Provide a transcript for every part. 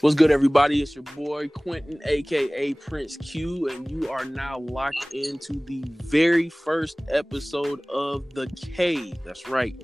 What's good, everybody? It's your boy Quentin, aka Prince Q, and you are now locked into the very first episode of The Cave. That's right,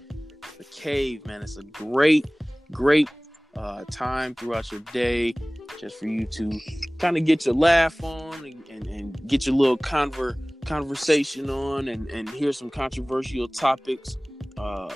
The Cave, man. It's a great, great uh, time throughout your day just for you to kind of get your laugh on and, and, and get your little conver- conversation on and, and hear some controversial topics uh,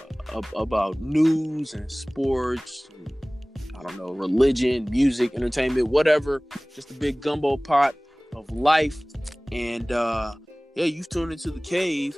about news and sports. I don't know, religion, music, entertainment, whatever. Just a big gumbo pot of life. And uh yeah, you've tuned into the cave.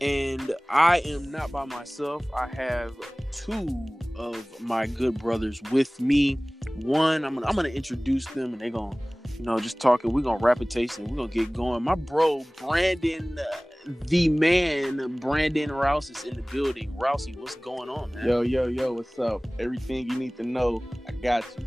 And I am not by myself. I have two of my good brothers with me. One, I'm gonna I'm gonna introduce them and they're gonna, you know, just talking. We're gonna rapid taste and we're gonna get going. My bro, Brandon uh, the man, Brandon Rouse, is in the building. Rousey, what's going on, man? Yo, yo, yo, what's up? Everything you need to know, I got you.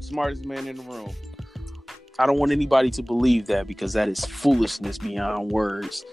Smartest man in the room. I don't want anybody to believe that because that is foolishness beyond words.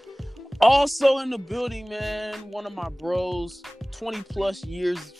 Also in the building, man, one of my bros, 20 plus years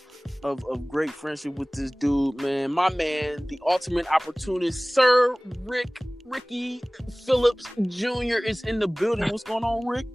of, of great friendship with this dude, man. My man, the ultimate opportunist, Sir Rick Ricky Phillips Jr. is in the building. What's going on, Rick?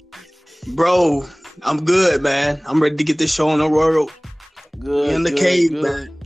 Bro, I'm good, man. I'm ready to get this show on the road. Good. In the good, cave, good. man.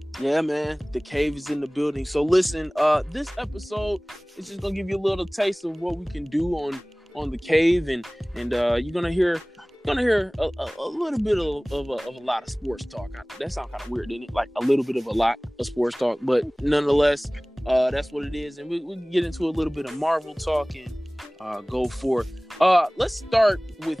Yeah, man. The cave is in the building. So listen, uh, this episode is just gonna give you a little taste of what we can do on on the cave, and and uh, you're gonna hear gonna hear a, a, a little bit of, of, a, of a lot of sports talk. That sounds kind of weird, didn't it? Like a little bit of a lot of sports talk, but nonetheless, uh, that's what it is. And we, we can get into a little bit of Marvel talk and uh, go for it. Uh, let's start with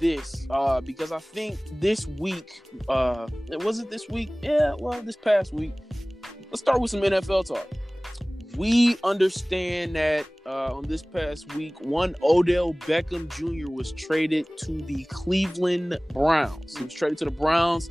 this uh, because I think this week, uh, was it this week? Yeah, well, this past week. Let's start with some NFL talk. We understand that uh, on this past week, one Odell Beckham Jr. was traded to the Cleveland Browns. He was traded to the Browns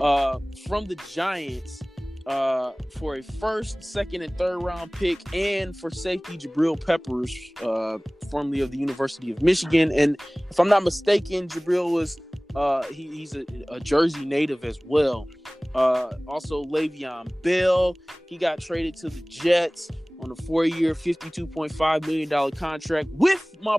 uh, from the Giants uh, for a first, second, and third round pick, and for safety Jabril Peppers, uh, formerly of the University of Michigan. And if I'm not mistaken, Jabril was uh, he, he's a, a, Jersey native as well. Uh, also, Le'Veon Bell, he got traded to the Jets on a four-year, $52.5 million contract with my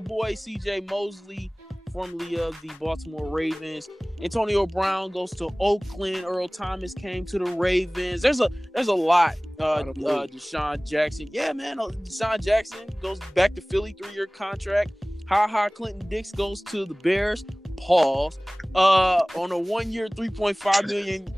boy C.J. Mosley formerly of the Baltimore Ravens. Antonio Brown goes to Oakland. Earl Thomas came to the Ravens. There's a there's a lot. Uh, uh DeSean Jackson. Yeah, man. Uh, DeSean Jackson goes back to Philly, three year contract. Ha ha. Clinton Dix goes to the Bears. Pause. Uh, on a one year, three point five million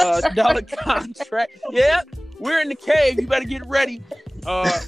uh, dollar contract. Yeah, we're in the cave. You better get ready. Uh,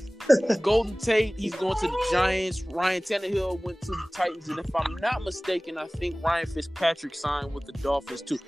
Golden Tate, he's going to the Giants. Ryan Tannehill went to the Titans, and if I'm not mistaken, I think Ryan Fitzpatrick signed with the Dolphins too.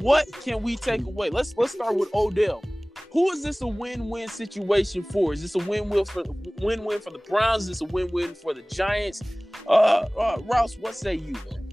What can we take away? Let's let's start with Odell. Who is this a win-win situation for? Is this a win-win for win-win for the Browns? Is this a win-win for the Giants? Uh, uh Rouse, what say you, man?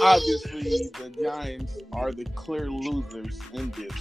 Obviously, the Giants are the clear losers in this.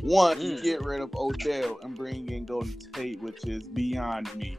One, mm. you get rid of Odell and bring in Golden Tate, which is beyond me.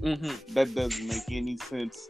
Mm-hmm. That doesn't make any sense.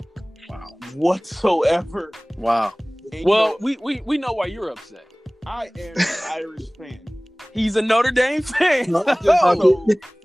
Wow. Whatsoever. Wow. And well, know, we, we we know why you're upset. I am an Irish fan. He's a Notre Dame fan. so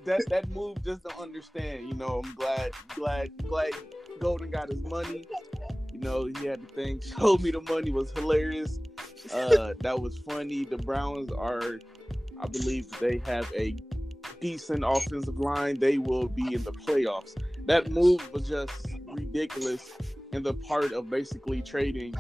that that move just to understand. You know, I'm glad glad glad Golden got his money. You know, he had the thing. Showed me the money was hilarious. Uh, that was funny. The Browns are I believe they have a decent offensive line. They will be in the playoffs. That move was just ridiculous in the part of basically trading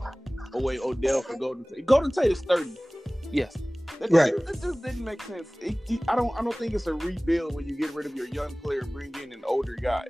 away Odell for Golden Tate. Golden Tate is 30. Yes. That right. Just, that just didn't make sense. It, I don't. I don't think it's a rebuild when you get rid of your young player, bring in an older guy.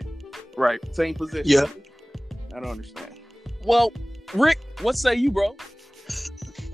Right. Same position. Yeah. I don't understand. Well, Rick, what say you, bro?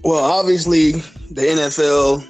Well, obviously, the NFL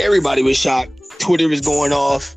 everybody was shocked. Twitter was going off.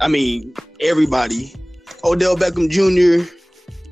I mean, everybody. Odell Beckham Jr.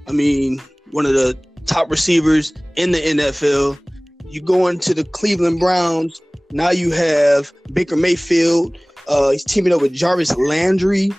I mean, one of the top receivers in the NFL. You go into the Cleveland Browns. Now you have Baker Mayfield. Uh, he's teaming up with Jarvis Landry.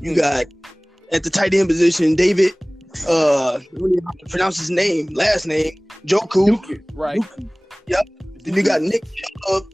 You got at the tight end position David. Uh, pronounce his name, last name, Njoku. Right. Yep. Then you got Nick Chubb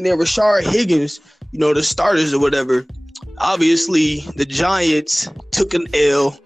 and then Rashard Higgins, you know, the starters or whatever. obviously the Giants took an L.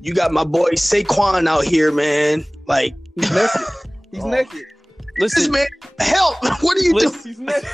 You got my boy Saquon out here, man. Like He's naked. He's Oh. naked. this Listen, man, help! What are you doing? He's naked.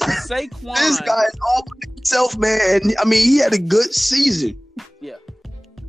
Saquon. This guy is all by himself, man. I mean, he had a good season. Yeah.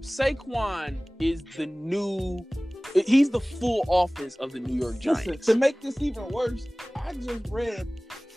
Saquon is the new. He's the full offense of the New York Listen, Giants. to make this even worse, I just read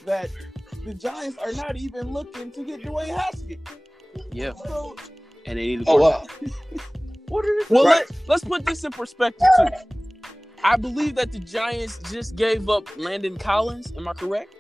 that the Giants are not even looking to get Dwayne Haskins. Yeah, So and they need to. Oh wow. what are the Well, Right. let, let's put this in perspective too. I believe that the Giants just gave up Landon Collins. Am I correct?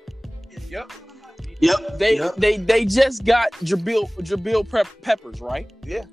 Yep. Yep. They Yep. they they just got Jabil Jabil Pep- Peppers, right? Yeah.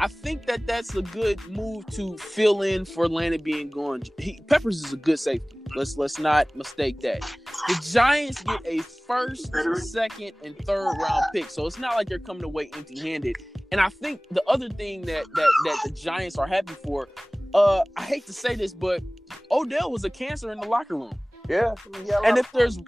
I think that that's a good move to fill in for Landon being gone. He, Peppers is a good safety. Let's let's not mistake that. The Giants get a first, second, and third round pick, so it's not like they're coming away empty handed. And I think the other thing that that that the Giants are happy for, uh, I hate to say this, but Odell was a cancer in the locker room. Yeah. yeah And if there's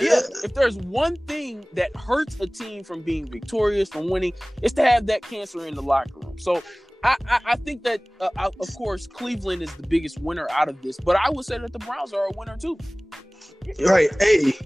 yeah, if there's one thing that hurts a team from being victorious, from winning, it's to have that cancer in the locker room. So I, I, I think that, uh, I, of course, Cleveland is the biggest winner out of this, but I would say that the Browns are a winner too. Right. Hey,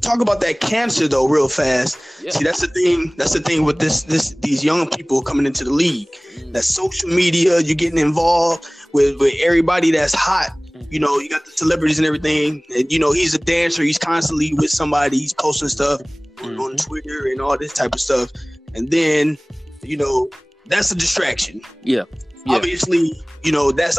talk about that cancer though, real fast. Yeah. See, that's the thing. That's the thing with this this these young people coming into the league. Mm. That social media, you're getting involved with with everybody that's hot. You know, you got the celebrities and everything. And you know, he's a dancer. He's constantly with somebody. He's posting stuff on, on. Twitter and all this type of stuff. And then, you know, that's a distraction. Yeah. Yeah. Obviously, you know, that's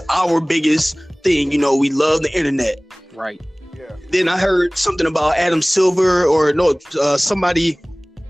our biggest thing. You know, we love the internet. Right. yeah. Then I heard something about Adam Silver or no, uh, somebody,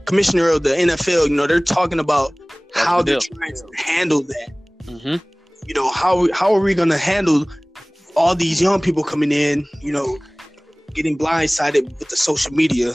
commissioner of the NFL. You know, they're talking about That's how the they're deal. trying to handle that. Mm-hmm. You know, how how are we going to handle all these young people coming in? You know, getting blindsided with the social media,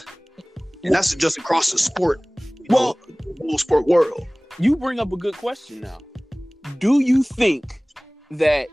and that's just across the sport. Well- know, the whole sport world. You bring up a good question now. Do you think that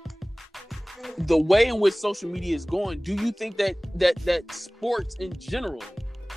the way in which social media is going, do you think that that that sports in general,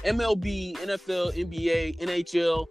MLB, NFL, NBA, NHL,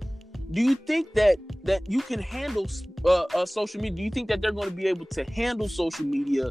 do you think that that you can handle uh, uh, social media? Do you think that they're going to be able to handle social media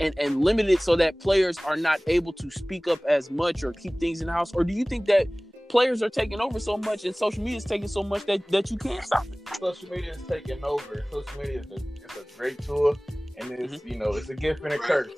and and limit it so that players are not able to speak up as much or keep things in the house, or do you think that players are taking over so much and social media is taking so much that that you can't stop it? social media is taking over. Social media is a, it's a great tool, and it's you know it's a gift and a curse.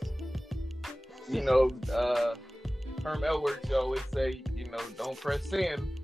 You know, uh, Herm Edwards always say, you know, don't press in.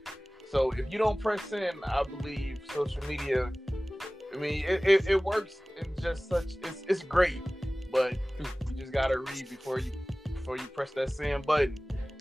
So if you don't press in, I believe social media. I mean, it, it, it works in just such. It's it's great, but you just gotta read before you before you press that send button.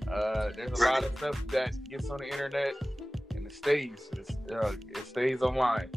Uh, there's a lot of stuff that gets on the internet and it stays. It's, uh, it stays online.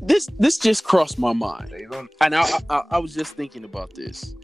This this just crossed my mind. And I, I I was just thinking about this.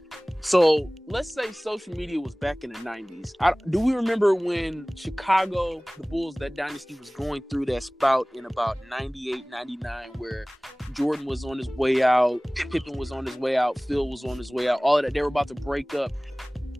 So let's say social media was back in the '90s. I, do we remember when Chicago, the Bulls, that dynasty was going through that spout in about '98, '99, where Jordan was on his way out, Pippen was on his way out, Phil was on his way out. All of that they were about to break up.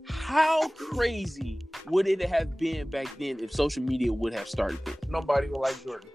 How crazy would it have been back then if social media would have started then? Nobody will like Jordan.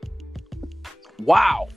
Wow,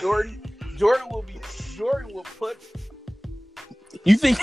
Jordan. Jordan will be. Jordan will put you think?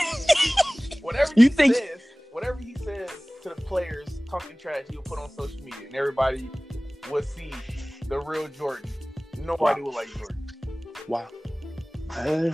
whatever You he think- says. Whatever he says to the players talking trash, he'll put on social media, and everybody will see the real Jordan. Nobody will like Jordan wow. Uh,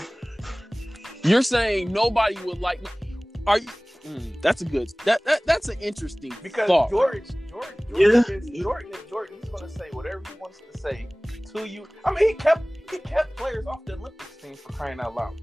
You're saying nobody would like. Me. Are you? Mm, that's a good. That, that that's an interesting because thought. Jordan, Jordan, Jordan Yeah. is Jordan is Jordan. He's gonna say whatever he wants to say to you. I mean, he kept he kept players off the Olympics team for crying out loud.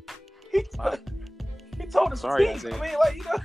He, Wow. he told us Sorry. Isaiah. I mean, like you know.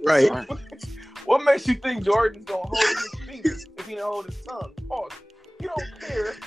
right. Sorry. What makes you think Jordan's gonna hold his fingers if he don't hold his tongue? Pause. He don't care.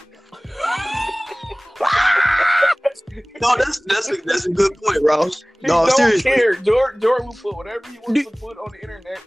No, that's that's a, that's a good point, Ross. He No, don't seriously. care. Jordan, Jordan will put whatever he wants Do- to put on the internet.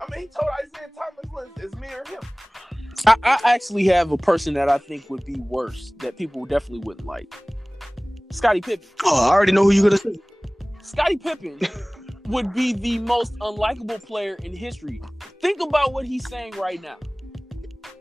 I mean, he told Isaiah Thomas, "Listen, it's me or him." I, I actually have a person that I think would be worse that people definitely wouldn't like. Scottie Pippen. Oh, I already know who you're gonna say. Scottie Pippen would be the most unlikable player in history. Think about what he's saying right now.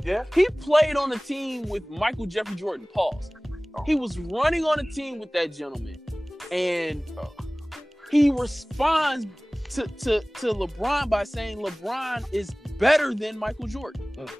Yeah. He played on a team with Michael Jeffrey Jordan. Pause. Oh. He was running on a team with that gentleman, and he responds to, to, to LeBron by saying LeBron is better than Michael Jordan. Mm.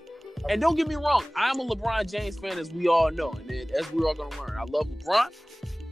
And don't get me wrong, I'm a LeBron James fan, as we all know, and as we're all gonna learn. I love LeBron.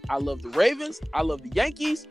I love the Ravens. I love the Yankees.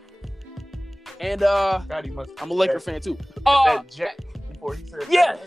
And uh God, must I'm a Laker fan too. Uh that Jack before he said Yeah.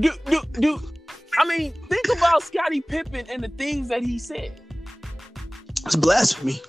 do, do, do, I mean, think about Scottie Pippen and the things that he said It's blasphemy.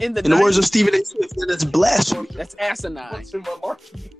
in the In the words of Stephen A. Smith, that's blasphemy. That's asinine. What's in my market?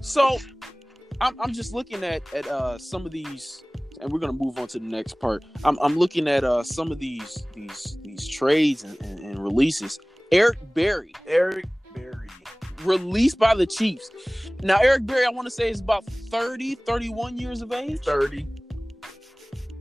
So I'm, I'm just looking at at uh, some of these, and we're gonna move on to the next part. I'm, I'm looking at uh, some of these these these trades and, and, and releases. Eric Berry Eric Berry. released by the Chiefs. Now Eric Berry, I want to say is about 30, 31 years of age. 30.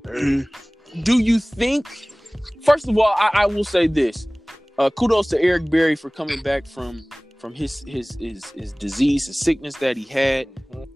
30. Mhm. Do you think? First of all, I, I will say this: uh, kudos to Eric Berry for coming back from from his his his his disease, his sickness that he had,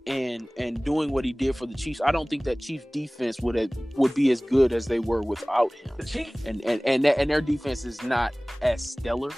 and and doing what he did for the Chiefs. I don't think that Chiefs defense would have, would be as good as they were without him. The Chiefs. And and and that, and their defense is not as stellar.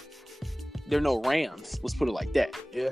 They're no Rams. Let's put it like that. Yeah.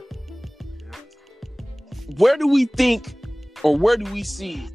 Where do we think, or where do we see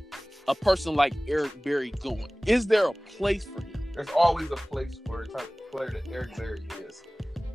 a person like Eric Berry going? Is there a place for him? There's always a place for a type of player that Eric Berry is.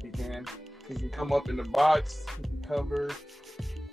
He can he can come up in the box, he can cover.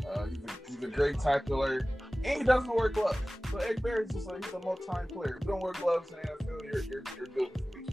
Uh, he's, a, he's a great tackler, and he doesn't wear gloves. So Eric Berry's just like he's a multi-time player. If you don't wear gloves in the NFL, you're you're, you're good with me.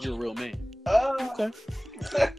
You're a real man. Uh, Okay.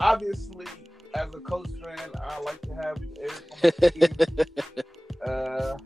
obviously, as a coach fan, I like to have Eric on my team. Uh,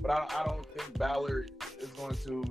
but I, I don't think Ballard is going to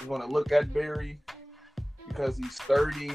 is going to look at Berry because he's 30.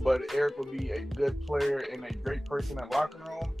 But Eric will be a good player and a great person in locker room.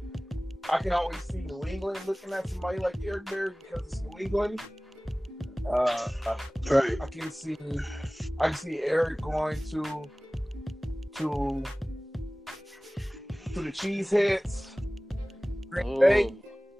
I can always see New England looking at somebody like Eric Berry because it's New England. Uh, Right. I can see I can see Eric going to to to the Cheeseheads, Green Bay.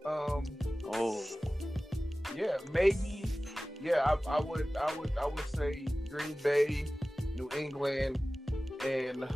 Oh, Um, oh, yeah, maybe. Yeah, I, I would, I would, I would say Green Bay, New England, and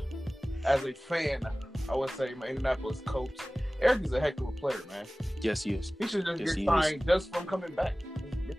as a fan, I would say my Indianapolis Colts. Eric is a heck of a player, man. yes, he is. He should just Yes, get signed just from coming back.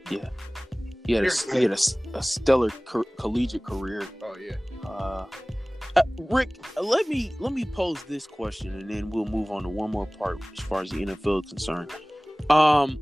Yeah. He had a, he had a, a stellar co- collegiate career. Oh yeah. Uh, uh, Rick, uh, let me let me pose this question, and then we'll move on to one more part as far as the NFL is concerned. Um,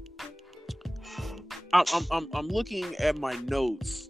I'm I'm, I'm looking at my notes.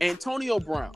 Antonio Brown,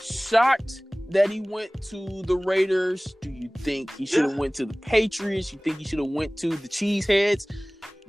shocked that he went to the Raiders. Do you think he should have went to the Patriots? You think he should have went to the Cheeseheads?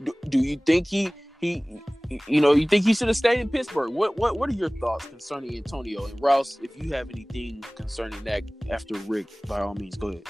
Do, do you think he he you know you think he should have stayed in Pittsburgh? What what what are your thoughts concerning Antonio and Rouse? If you have anything concerning that after Rick, by all means, go ahead.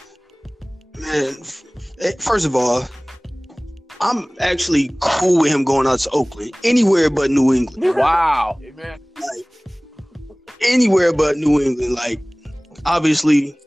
Man, eh, first of all, I'm actually cool with him going out to Oakland. Anywhere but New England. Wow. Amen. Anywhere but New England. Like, obviously,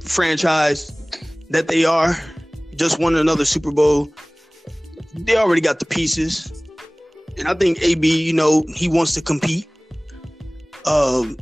franchise that they are, just won another Super Bowl. They already got the pieces. And I think AB, you know, he wants to compete. Um,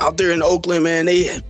out there in Oakland, man, they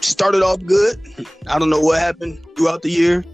started off good. I don't know what happened throughout the year,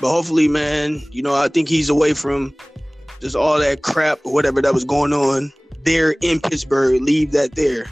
but hopefully, man, you know, I think he's away from just all that crap or whatever that was going on there in Pittsburgh. Leave that there.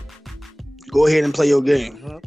Go ahead and play your game. Mhm.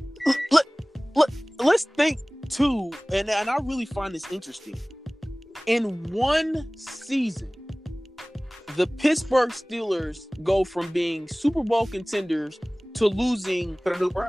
let, let, let's think too, and, and I really find this interesting. In one season, the Pittsburgh Steelers go from being Super Bowl contenders to losing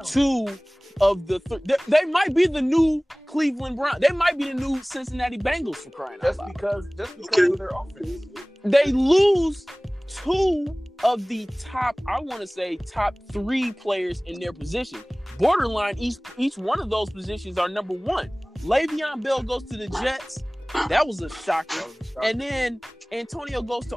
To the new Browns. two of the th- they, they might be the new Cleveland Browns. They might be the new Cincinnati Bengals for crying out Just loud. because, just because Okay. of their offense. They lose two of the top, I want to say, top three players in their position. Borderline, each each one of those positions are number one. Le'Veon Bell goes to the Jets. That was a shocker. Was a shock. And then Antonio goes to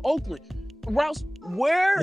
Oakland. Rouse, where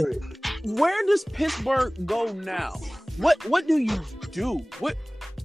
where does Pittsburgh go now? What what do you do? What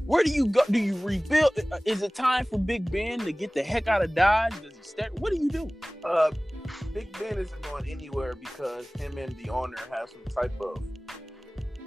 where do you go? Do you rebuild? Is it time for Big Ben to get the heck out of Dodge? Does he That what do you do? Uh, Big Ben isn't going anywhere because him and the owner have some type of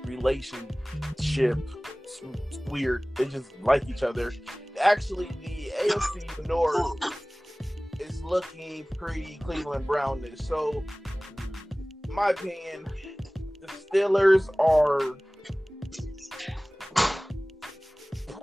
relationship. It's weird. They just like each other. Actually, the AFC North is looking pretty Cleveland Brownish. So, in my opinion, the Steelers are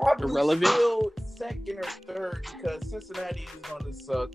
probably Irrelevant? still second or third because Cincinnati is going to suck.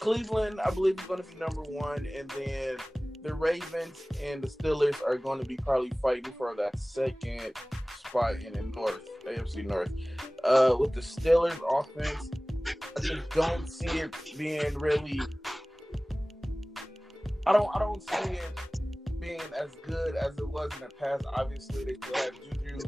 Cleveland, I believe, is going to be number one, and then the Ravens and the Steelers are going to be probably fighting for that second spot in the North, AFC North. Uh, with the Steelers offense, I just don't see it being really. I don't. I don't see it being as good as it was in the past. Obviously, they still have Juju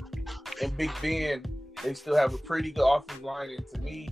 and Big Ben. They still have a pretty good offensive line, and to me,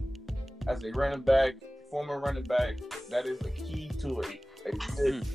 as a running back, former running back, that is the key to it. A good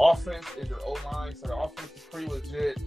offense is their O line, so the offense is pretty legit.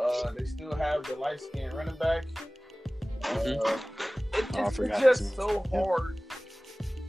Uh, they still have the light skinned running back. Mhm. Uh, it Oh, I just, forgot it's just so hard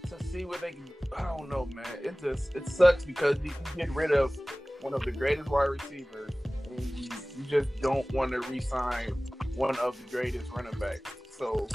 to see what they can. I don't know, man. It just it sucks because you can get rid of one of the greatest wide receivers, and you, you just don't want to re-sign one of the greatest running backs. So,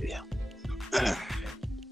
Yeah.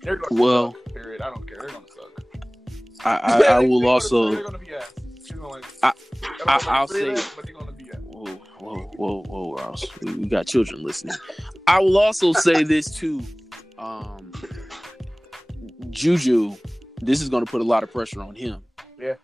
they're going to Well- suck. Period. I don't care. They're going to suck. I, I, I They're will gonna- also. They're going to be ass. She's I- I, I'll say- ass, but they're going to be ass. Whoa, whoa, whoa, whoa, Ross. We, we got children listening. I will also say this too. Um, Juju, this is going to put a lot of pressure on him. Yeah.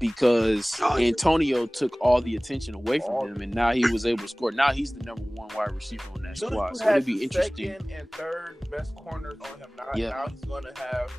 Because Oh, yeah. Antonio took all the attention away from All- him, and now he was able to score. Now he's the number one wide receiver on that Juju squad. So it'd be interesting. Second and third best corners on him. Now, Yeah. now he's going to have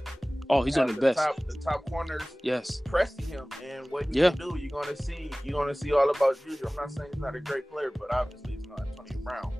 Oh, he's on have the best. top the top corners Yes. pressing him, and what he Yeah. can do, you're gonna see. You're gonna see all about Juju. I'm not saying he's not a great player, but obviously he's not Antonio Brown.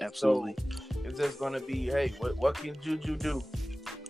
Absolutely. It's just gonna be, hey, what what can Juju do?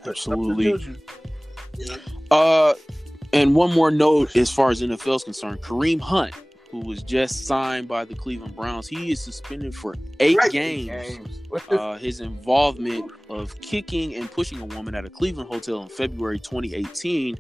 Absolutely. Juju. Uh, and one more note as far as NFL is concerned, Kareem Hunt, who was just signed by the Cleveland Browns, he is suspended for eight Right. games. Games. Uh, his involvement of kicking and pushing a woman at a Cleveland hotel in February 2018.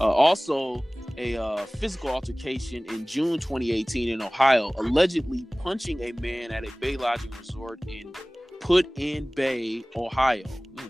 Uh, also, a uh, physical altercation in June 2018 in Ohio, allegedly punching a man at a Bay Lodging resort in Put in Bay, Ohio. Hmm.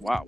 Wow.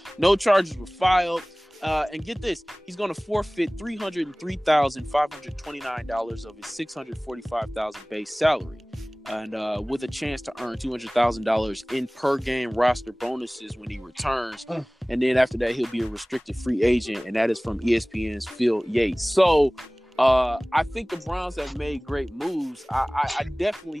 No charges were filed. Uh, and get this, he's going to forfeit three hundred three thousand five hundred twenty-nine dollars of his six hundred forty-five thousand base salary, and uh, with a chance to earn two hundred thousand dollars in per game roster bonuses when he returns. Mm. And then after that, he'll be a restricted free agent, and that is from ESPN's Field Yates. So. Uh, I think the Browns have made great moves. I, I, I definitely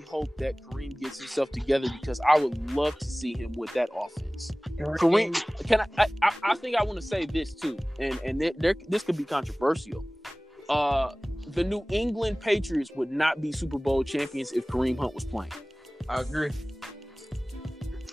hope that Kareem gets himself together because I would love to see him with that offense. Kareem, can I? I, I- I think I want to say this too, and and there, there, this could be controversial. Uh, the New England Patriots would not be Super Bowl champions if Kareem Hunt was playing. I agree.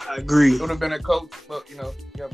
I agree. It would have been a coach, but you know, you have.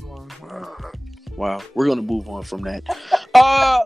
Wow, we're gonna move on from that. Uh,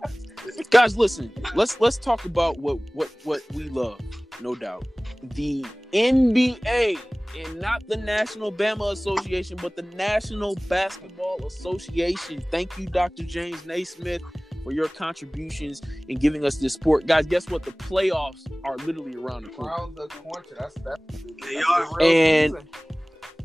guys, listen. Let's let's talk about what what what we love, no doubt. The NBA and not the National Bama Association, but the National Basketball Association. Thank you, Dr. James Naismith, for your contributions in giving us this sport. Guys, guess what? The playoffs are literally around the corner. Around the corner. That's that's, They that's are. And- season.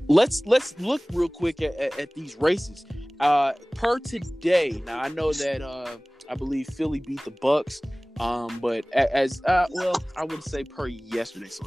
let's let's look real quick at, at, at these races. Uh, per today, now I know that uh, I believe Philly beat the Bucks, um, but as uh, well, I would say per yesterday. So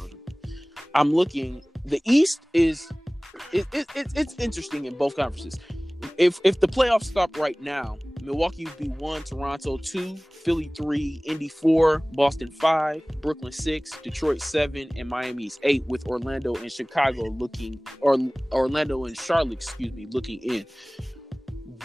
I'm looking. The East is it, it, it, it's interesting in both conferences. If if the playoffs stop right now, Milwaukee would be one, Toronto two, Philly three, Indy four, Boston five, Brooklyn six, Detroit seven, and Miami's eight, with Orlando and Chicago looking or Orlando and Charlotte, excuse me, looking in.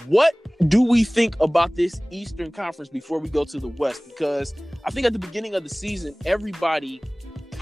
What do we think about this Eastern Conference before we go to the West? Because I think at the beginning of the season, everybody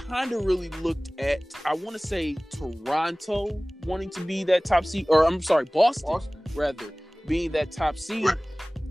kind of really looked at, I want to say Toronto wanting to be that top seed, or I'm sorry, Boston, Boston. rather being that top seed. Right.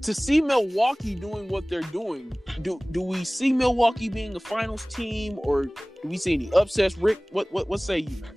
To see Milwaukee doing what they're doing, do do we see Milwaukee being a finals team, or do we see any upsets? Rick, what what what say you, man?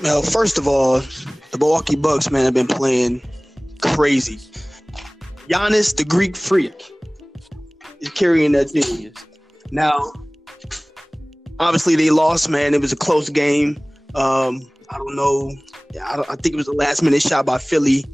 Well, first of all, the Milwaukee Bucks, man, have been playing crazy. Giannis, the Greek freak, is carrying that team. Now, obviously, they lost, man. It was a close game. Um, I don't know. I, don't, I think it was a last minute shot by Philly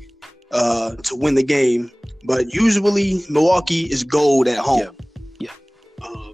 uh, to win the game. But usually, Milwaukee is gold at home. Yeah. Uh,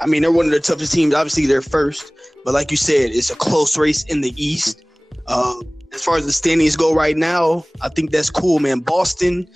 I mean, they're one of the toughest teams. Obviously, they're first. But like you said, it's a close race in the East. Uh, as far as the standings go right now, I think that's cool, man. Boston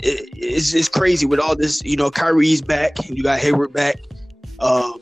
it, it's it's crazy with all this. You know, Kyrie's back, and you got Hayward back. Um,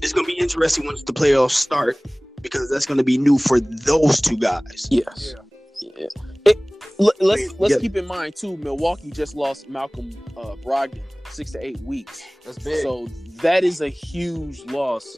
it's gonna be interesting once the playoffs start because that's gonna be new for those two guys. Yes. Yeah. It, let, us let's, let's Yeah. keep in mind too. Milwaukee just lost Malcolm uh, Brogdon six to eight weeks. That's big. So that is a huge loss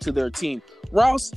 to their team. Ross,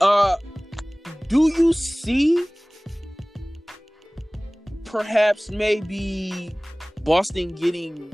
uh, do you see perhaps maybe Boston getting?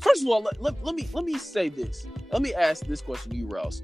First of all, let, let, let me let me say this. Let me ask this question to you, Rouse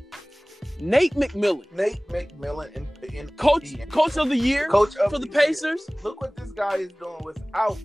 Nate McMillan, Nate McMillan in, in coach in- coach of the year coach for the year. Pacers, Look what this guy is doing without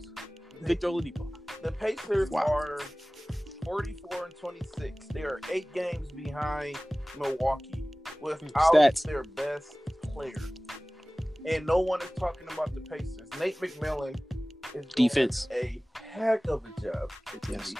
Victor Oladipo. The Pacers Wow. are 44 and 26. They are eight games behind Milwaukee hmm, without Stats. their best player. And no one is talking about the Pacers. Nate McMillan is doing Defense. a heck of a job. Yes.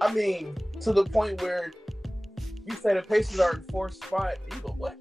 I mean, to the point where you say the Pacers are in fourth spot, you go, what?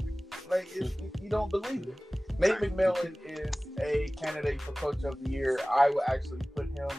Like, it, hmm. you don't believe it. Nate McMillan is a candidate for Coach of the Year. I would actually put him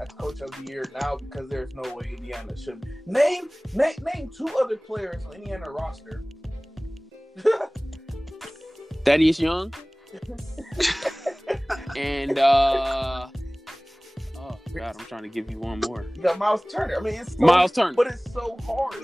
as Coach of the Year now because there's no way Indiana should. Name, name, name two other players on Indiana roster. Thaddeus Young and uh oh god, I'm trying to give you one more. you got Miles Turner. I mean, it's so, Miles Turner. but it's so hard.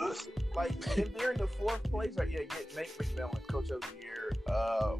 Like if they're in the fourth place, like yeah, get Nate McMillan, Coach of the Year. Um,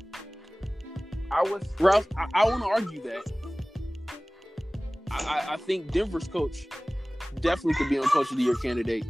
I was Ralph, I, I want to argue that. I, I, I think Denver's coach definitely could be on Coach of the Year candidate.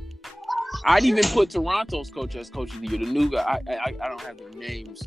I'd even put Toronto's coach as Coach of the Year. The new guy, I, I, I don't have their names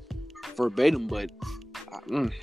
verbatim, but uh, mm.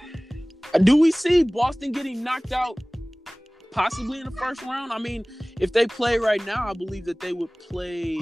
do we see Boston getting knocked out possibly in the first round? I mean, if they play right now, I believe that they would play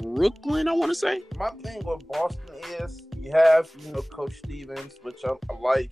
Brooklyn. I want to say. my thing with Boston is you have, you know, Coach Stevens, which I, I like.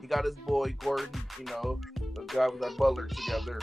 He got his boy Gordon, you know, the guy with that Butler together.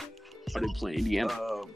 Are they playing Indiana? Um,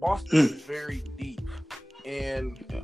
Boston is very deep, and Yeah.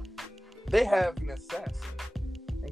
they have an assassin in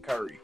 Kyrie.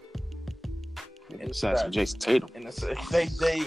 and Assassin Jayson Tatum. And they they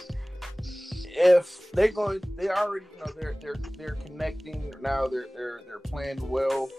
if they're going, they already you know they're they're they're connecting now. They're they're they're playing well.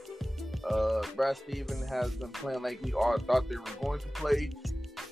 Uh, Brad Steven has been playing like we all thought they were going to play.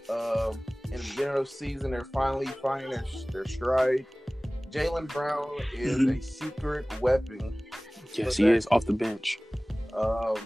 Um, in the beginning of the season, they're finally finding their, their stride. Jaylen Brown is Mhm. a secret weapon. Yes, he is off the bench. Um,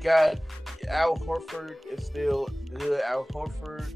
got Al Horford is still good. Al Horford.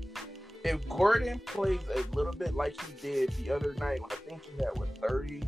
If Gordon plays a little bit like he did the other night, when I think he had what 30,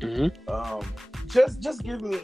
Mm-hmm. um, just just give me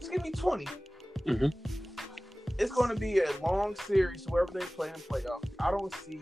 just give me 20. Mhm. It's going to be a long series wherever they play in playoffs. I don't see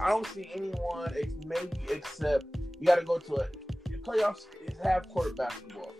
I don't see anyone ex- maybe except you got to go to a the playoffs is half court basketball.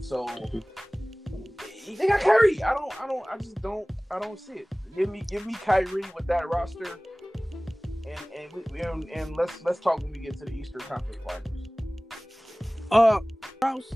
So Mhm. They got Kyrie. I don't I don't I just don't I don't see it. Give me give me Kyrie with that roster. And and we, we and, and let's let's talk when we get to the Eastern Conference Finals. Uh, Rouse,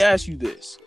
ask you this: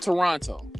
Toronto.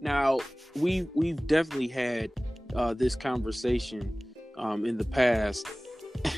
Now we we've definitely had uh, this conversation um, in the past.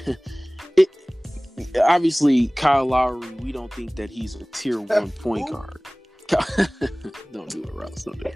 obviously Kyle Lowry. We don't think that he's a tier one point guard. don't do it, Rouse. Don't do it.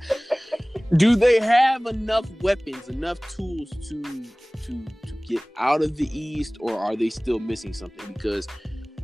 Do they have enough weapons, enough tools to to to get out of the East, or are they still missing something? Because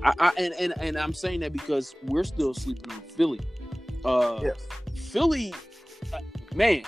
I, I and, and and I'm saying that because we're still sleeping on Philly. Uh, Yes. Philly, uh, man,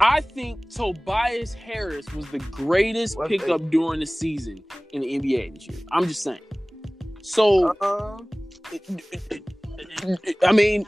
I think Tobias Harris was the greatest pickup during the season in the NBA this year. I'm just saying. So, Uh, I mean,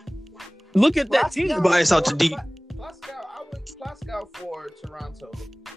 Look at that Glasgow- team. Bias out to deep. Glasgow, I would Glasgow for Toronto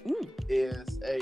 Mm. is a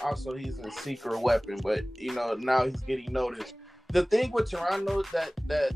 also he's a secret weapon, but you know now he's getting noticed. The thing with Toronto that that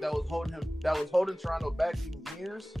that was holding him that was holding Toronto back for years,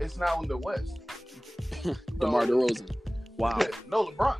it's now in the West. DeMar DeRozan. Wow. no LeBron.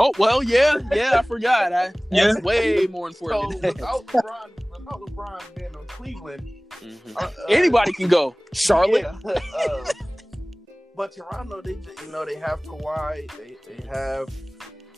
Oh well, yeah, yeah. I forgot. I, Yeah. that's way more So important. than that. without LeBron, without LeBron being on Cleveland, Mhm. uh, uh, Anybody can go. Charlotte. Yeah, uh, but Toronto, they you know they have Kawhi, they they have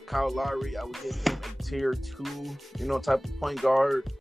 Kyle Lowry. I would give him a tier two, you know, type of point guard.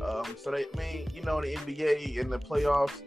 Um, so they, I mean, you know, the NBA in the playoffs,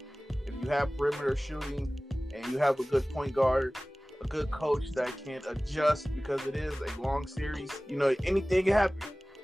if you have perimeter shooting and you have a good point guard, a good coach that can adjust because it is a long series, you know, anything can happen.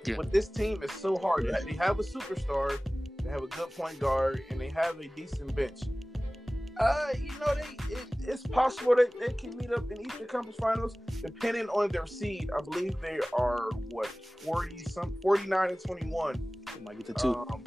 Yeah. But this team is so hard. They- They have a superstar, they have a good point guard, and they have a decent bench. Uh, you know, they it, it's possible that they can meet up in Eastern Conference Finals, depending on their seed. I believe they are what forty some forty nine and twenty one. They might get the two. Um,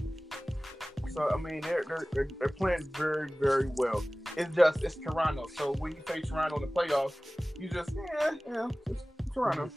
so I mean, they're, they're they're playing very very well. It's just it's Toronto. So when you face Toronto in the playoffs, you just yeah yeah it's Toronto.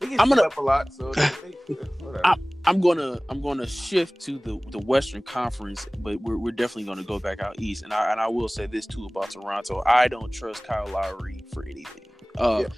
I'm I'm gonna- up a lot, so they, they. I- I'm gonna I'm gonna shift to the the Western Conference, but we're, we're definitely gonna go back out east. And I and I will say this too about Toronto. I don't trust Kyle Lowry for anything. Uh, Yeah.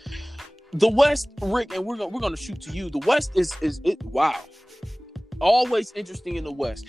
The West, Rick, and we're gonna we're gonna shoot to you. The West is is it wow, always interesting in the West.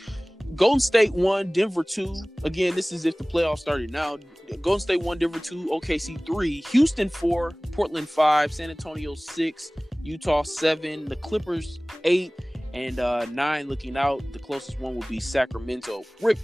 Golden State one, Denver two. Again, this is if the playoffs started now. Golden State one, Denver two, OKC three, Houston four, Portland five, San Antonio six, Utah seven, the Clippers eight, and uh, nine looking out. The closest one will be Sacramento. Rick,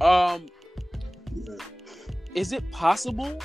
um, is it possible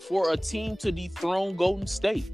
for a team to dethrone Golden State?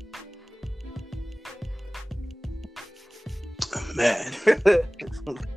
Man,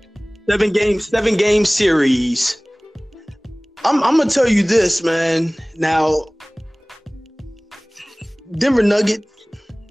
seven game, seven game series. I'm, I'm gonna tell you this, man. Now, Denver Nugget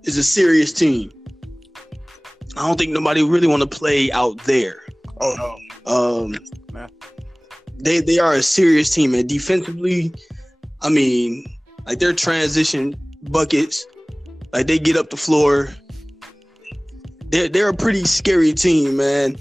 is a serious team. I don't think nobody really want to play out there. oh no. Um, Nah. they they are a serious team, and defensively, I mean, like their transition buckets, like they get up the floor. They're they're a pretty scary team, man.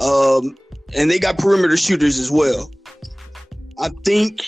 Um, and they got perimeter shooters as well. I think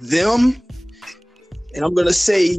them, and I'm gonna say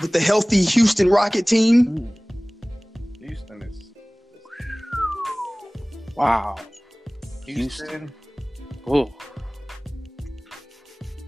with the healthy Houston Rocket team, Houston is Wow. Houston. Oh,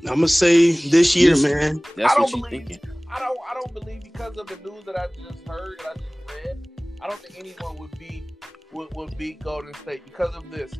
I'm gonna say this year, Houston. man. that's I what don't you're believe- thinking. I don't I don't believe because of the news that I just heard that I just read. I don't think anyone would be would, would beat Golden State because of this.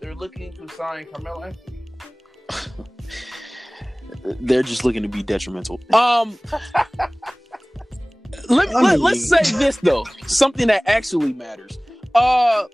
They're looking to sign Carmelo Anthony. They're just looking to be detrimental. Um, let, I let, mean- let's say this though, something that actually matters. Uh,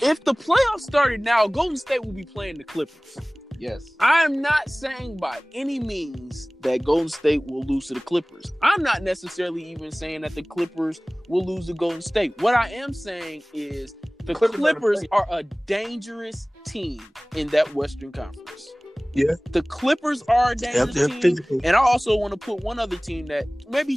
if the playoffs started now, Golden State will be playing the Clippers. Yes. I'm not saying by any means that Golden State will lose to the Clippers. I'm not necessarily even saying that the Clippers will lose to Golden State. What I am saying is the Clippers Clippers, are a dangerous team in that Western Conference. Yeah. The Clippers are a dangerous they're team. physical. And I also want to put one other team that maybe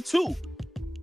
two,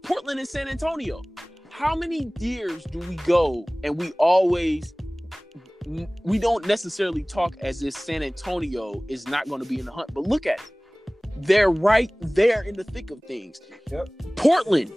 Portland and San Antonio. How many years do we go and we always we don't necessarily talk as if San Antonio is not going to be in the hunt, but look at it. They're right there in the thick of things. Yep. Portland,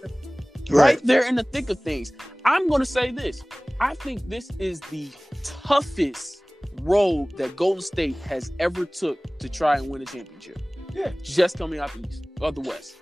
right Right. there in the thick of things. I'm going to say this. I think this is the toughest road that Golden State has ever took to try and win a championship. Yeah. Just coming out the east or the west.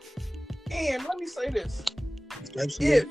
And let me say this: Absolutely. if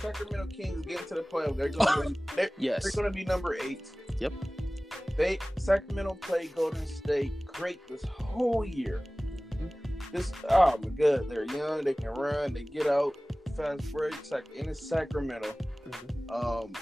Sacramento Kings get into the playoffs, they're going to they're, Yes. they're going to be number eight. Yep. They Sacramento played Golden State great this whole year. This oh my god, they're young, they can run, they get out fast break. Sac and it's Sacramento. Um,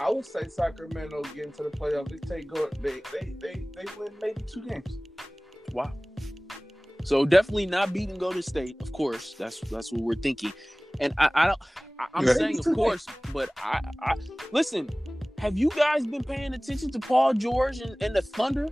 I would say Sacramento get into the playoffs. They take go. They they they they win maybe two games. Wow. So definitely not beating Golden State, of course. That's that's what we're thinking. And I, I don't I, I'm Right. saying of course, but I, I listen, Have you guys been paying attention to Paul George and, and the Thunder?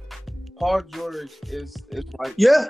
Paul George is is like Yeah,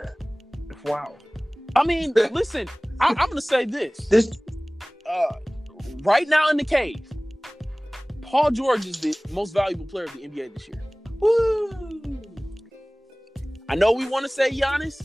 wow. I mean, listen, I, I'm going to say this. this Uh, right now in the cave, Paul George is the most valuable player of the NBA this year. Woo! I know we want to say Giannis.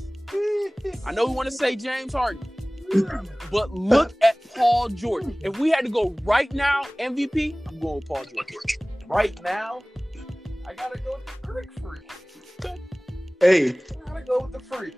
I know we want to say James Harden. But look at Paul George. If we had to go right now, MVP, I'm going with Paul George. right now, I gotta go with the Greek freak. hey, I gotta go with the freak.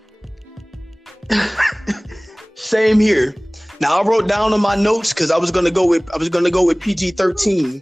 same here. Now I wrote down on my notes because I was gonna go with I was gonna go with PG thirteen.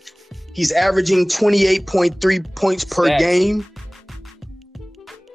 He's averaging twenty eight point three points per Stats. game,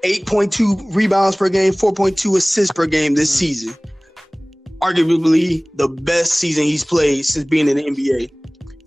eight point two rebounds per game, four point two assists per game this Mm. season. Arguably the best season he's played since being in the NBA.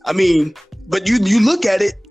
I mean, but you you look at it,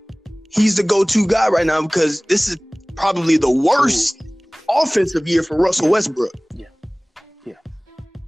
he's the go to guy right now because this is probably the worst offensive year for Russell Westbrook. Yeah. Yeah.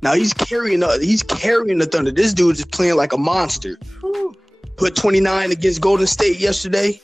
Now he's carrying the he's carrying the Thunder. This dude is playing like a monster. Whew. Put 29 against Golden State yesterday,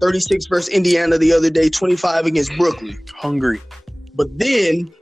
36 versus Indiana the other day, 25 against Brooklyn. Hungry. But then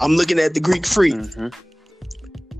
I'm looking at the Greek Freak. Mm-hmm.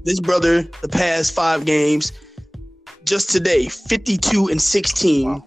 This brother, the past five games, just today, 52 and 16, Wow.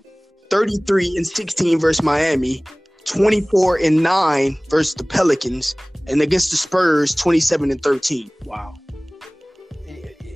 33 and 16 versus Miami, 24 and 9 versus the Pelicans, and against the Spurs, 27 and 13. Wow.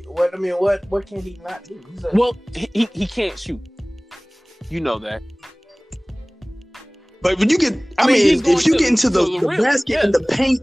What I mean, what what can he not do? A, Well, he, he- he can't shoot. You know that. But when you get, I, I mean, mean, if you to- get into the, the the rim, basket yeah. and the paint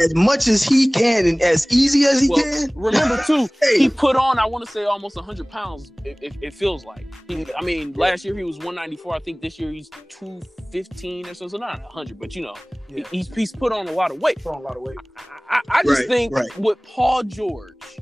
as much as he can and as easy as he Well, can, remember too, hey, he put on I want to say almost 100 pounds. It, it, it feels like. He, I mean, last year he was 194. I think this year he's 215 or so. So not 100, but you know, yeah, he's he's put on a lot of weight. Put on a lot of weight. I, I, I just Right, think right. with Paul George,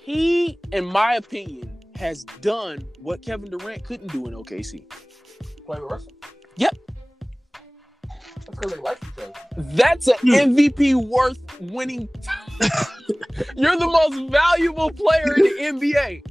he, in my opinion, has done what Kevin Durant couldn't do in OKC. Play with Russell. Yep. That's because they like each other. That's an Hmm. MVP worth winning. You're the most valuable player in the NBA.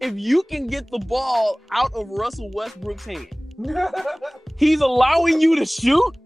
If you can get the ball out of Russell Westbrook's hand, he's allowing you to shoot.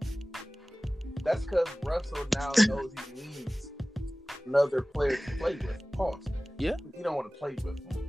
That's because Russell now knows he needs another player to play with. Pause. Yeah. He don't want to play with him.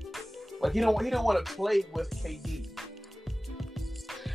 Like he don't he don't want to play with KD.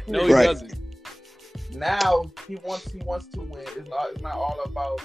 No, he Right. doesn't. Now he wants he wants to win. It's not it's not all about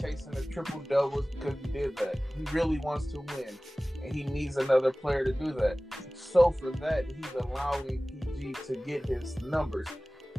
chasing the triple doubles because he did that. He really wants to win, and he needs another player to do that. So for that, he's allowing PG to get his numbers,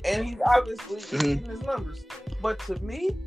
and he's obviously Mhm. getting his numbers. But to me,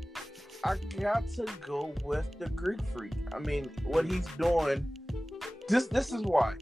I got to go with the Greek freak. I mean, what he's doing. This this is why.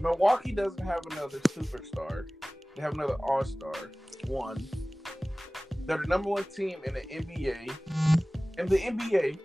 Milwaukee doesn't have another superstar. They have another All Star. One. They're the number one team in the NBA. In the NBA.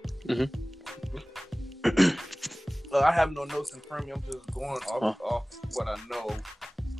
Uh, I have no notes in front of me. I'm just going off Huh. off what I know.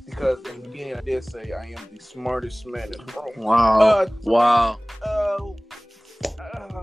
Because in the beginning I did say I am the smartest man in the room. Wow. Uh, wow. uh, uh,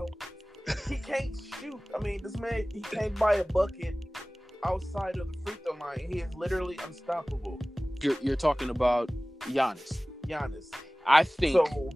he can't shoot. I mean, this man he can't buy a bucket outside of the free throw line. He is literally unstoppable. You're, you're talking about Giannis. Giannis. I think. So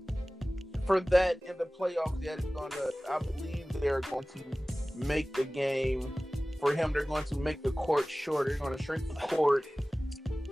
for that in the playoffs, that is gonna. I believe they're going to make the game for him. They're going to make the court shorter. They're going to shrink the court,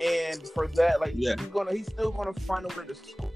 and for that, like Yeah. he's gonna, he's still going to find a way to score.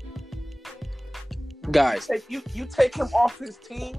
guys, Take you, you take him off his team.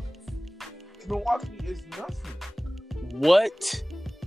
Milwaukee is nothing. what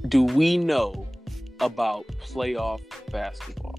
do we know about playoff basketball?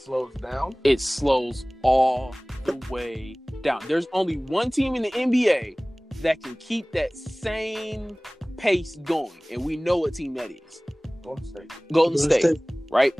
It slows down. It slows all the way down. There's only one team in the NBA that can keep that same pace going, and we know what team that is. Golden State. Golden Golden State, right?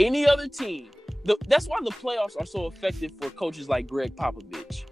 Any other team, the, that's why the playoffs are so effective for coaches like Gregg Popovich.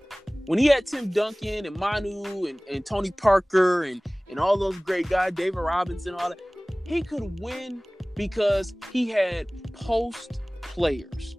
When he had Tim Duncan and Manu and, and Tony Parker and, and all those great guys, David Robinson, all that, he could win because he had post players.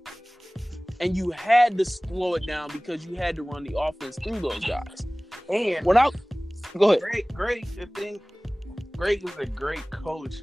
And you had to slow it down because you had to run the offense through those guys. And When I go ahead. Great, Gregg, the thing, Gregg is a great coach,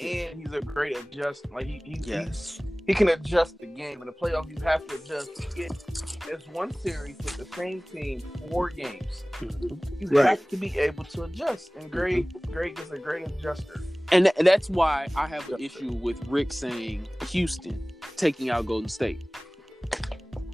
and he's a great adjust. Like he, he, Yes. he, he can adjust the game. In the playoffs, you have to adjust. You get this one series with the same team, four games. You Right. have to be able to adjust. And Gregg, Gregg is a great adjuster. And th- that's why I have an issue with Rick saying Houston taking out Golden State.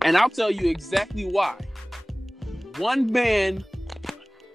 And I'll tell you exactly why. One man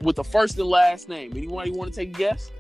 with a first and last name. Anyone you want to take a guess?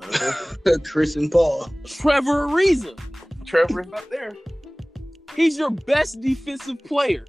Uh, Chris and Paul. Trevor Ariza. Trevor's not there. He's your best defensive player.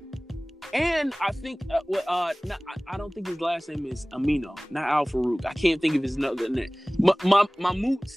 And I think, uh, uh, not, I, don't think his last name is Amino, not Al Farouk. I can't think of his other name. Ma- Ma- Mahmoud,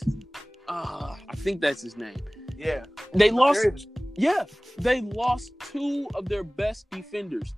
uh, I think that's his name. Yeah. They lost, yeah, they lost two of their best defenders.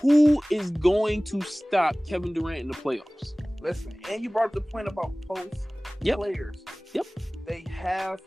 Who is going to stop Kevin Durant in the playoffs? Listen, and you brought up the point about post Yep. players. Yep. They have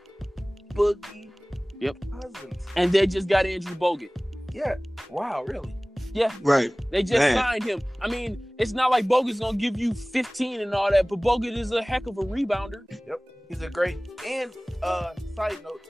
Boogie Yep. Cousins. And they just got Andrew Bogut. Yeah. Wow, really? Yeah, Right. they just Man. signed him. I mean, it's not like Bogut's gonna give you 15 and all that, but Bogut is a heck of a rebounder. Yep. He's a great and uh side note,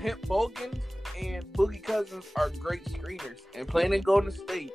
Hemp Bogan and Boogie Cousins are great screeners. And playing in Golden State,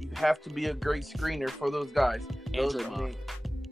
you have to be a great screener for those guys. And Those, I Draymond. mean,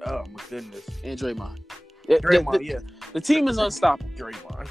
oh my goodness. And Draymond. Yeah, the- the, yeah. the team is unstoppable. Draymond.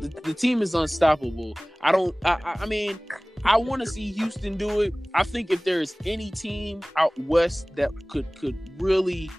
the, the team is unstoppable. I don't. I, I- I mean, I want to see Houston do it. I think if there is any team out west that could could really,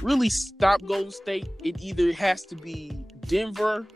really stop Golden State, it either has to be Denver,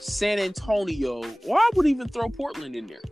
San Antonio, or I would even throw Portland in there.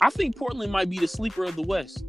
I think Portland might be the sleeper of the West.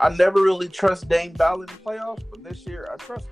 I never really trust Dame Lillard in the playoffs, but this year I trust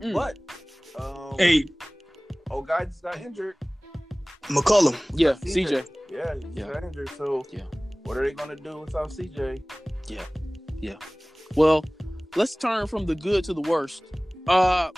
him. Mm. But um Hey, oh guy just got injured. McCollum. Yeah, CJ. CJ. Yeah, he Yeah. got injured. So Yeah. what are they gonna do without CJ? Yeah. Yeah. Well, let's turn from the good to the worst. Uh,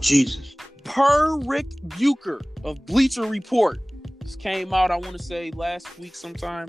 Jesus. per Rick Bucher of Bleacher Report, this came out, I want to say last week sometime.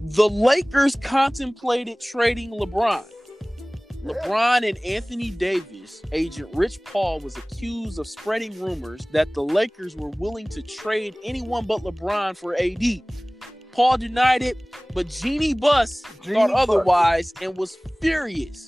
The Lakers contemplated trading LeBron. LeBron and Anthony Davis agent Rich Paul was accused of spreading rumors that the Lakers were willing to trade anyone but LeBron for AD. Paul denied it, but Jeanie Buss Jeanie thought Buss. otherwise and was furious,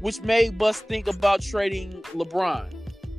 which made Buss think about trading LeBron.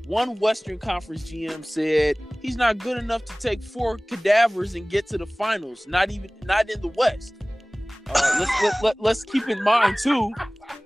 One Western Conference GM said he's not good enough to take four cadavers and get to the finals. Not even not in the West. Uh, let's let, let, let's keep in mind too.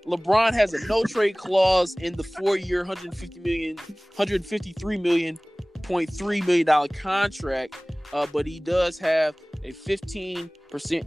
LeBron has a no trade clause in the four year, 150 million, 153 million point three million dollar contract, uh, but he does have a 15%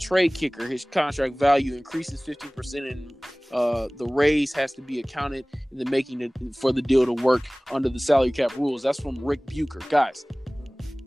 trade kicker. His contract value increases 15%, and uh, the raise has to be accounted in the making for the deal to work under the salary cap rules. That's from Rick Bucher, guys.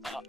uh,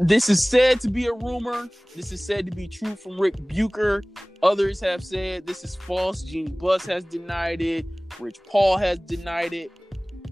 This is said to be a rumor. This is said to be true from Rick Bucher. Others have said this is false. Gene Buss has denied it. Rich Paul has denied it.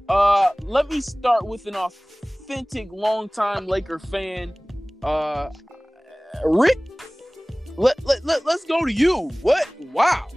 Uh, let me start with an authentic longtime Laker fan. Uh, Rick, let, let, let, let's go to you. What? Wow.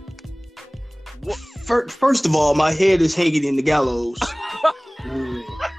Fir- First of all, my head is hanging in the gallows.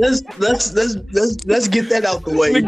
let's let's let's let's let's get that out the way. The,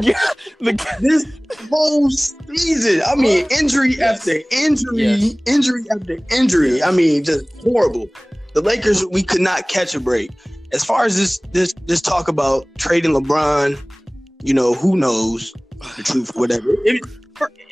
the, This whole season, I mean, injury Yes. after injury, Yes. injury after injury. I mean, just horrible. The Lakers, we could not catch a break. As far as this this this talk about trading LeBron, you know, who knows the truth, whatever. It-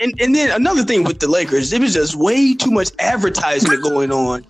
and, and then another thing with the Lakers, it was just way too much advertisement going on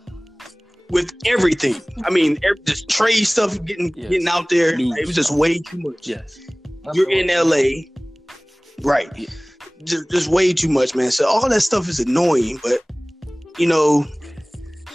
with everything. I mean, every, just trade stuff getting Yes. getting out there. News. It was just way too much. yes. You're in LA, right? Yeah. Just, just way too much, man. So all that stuff is annoying, but you know,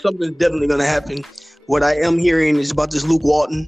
something's definitely gonna happen. What I am hearing is about this Luke Walton.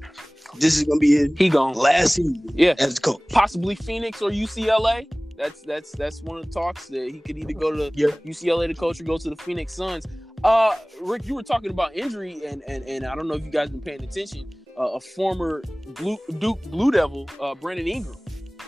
This is gonna be his He gone. last season Yeah. as coach. Possibly Phoenix or UCLA. That's that's that's one of the talks that he could either go to Yeah. UCLA to coach or go to the Phoenix Suns. Uh, Rick, you were talking about injury, and and and I don't know if you guys been paying attention. Uh, a former Blue Duke Blue Devil, uh, Brandon Ingram,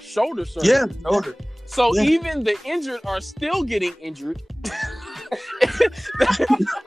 shoulder surgery. Yeah, Shoulder. So Yeah. even the injured are still getting injured.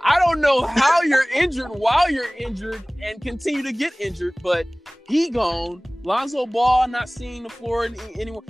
I don't know how you're injured while you're injured and continue to get injured, but he gone. Lonzo Ball not seeing the floor anyone.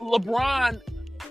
LeBron,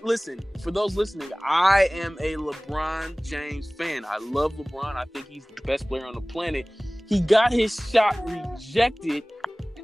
listen, for those listening, I am a LeBron James fan. I love LeBron. I think he's the best player on the planet. He got his shot rejected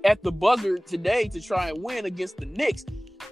at the buzzer today to try and win against the Knicks.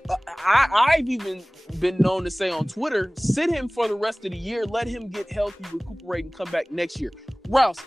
Uh, I, I've even been known to say on Twitter, sit him for the rest of the year, let him get healthy, recuperate, and come back next year. Rouse,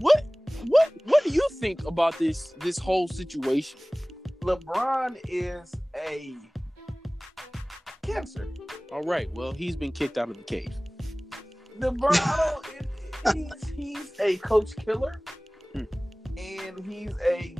what what what do you think about this this whole situation? LeBron is a cancer. All right. Well, he's been kicked out of the cave. LeBron, he's, he's a coach killer, hmm. and he's a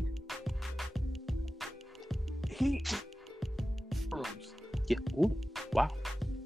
he. Yeah. Ooh. Wow.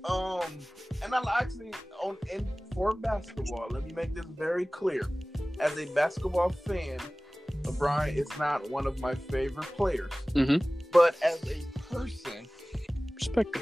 Um, and I actually on in for basketball. Let me make this very clear. As a basketball fan, LeBron is not one of my favorite players. Mm-hmm. But as a person, respect.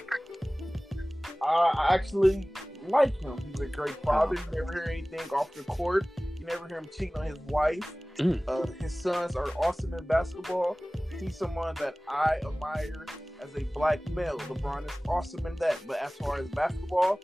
I actually like him. He's a great father. You never hear anything off the court. You never hear him cheating on his wife. Mm. Uh, his sons are awesome in basketball. He's someone that I admire as a black male. LeBron is awesome in that. But as far as basketball,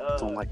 uh, don't like.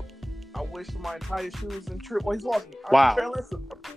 I wish my entire shoes and trip. Well, he's lost me. Wow.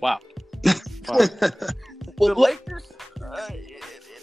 Wow. wow. the Lakers, uh,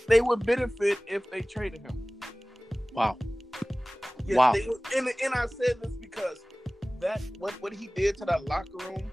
they would benefit if they traded him. Wow. Yes, wow. They, and, and I said this because that what what he did to that locker room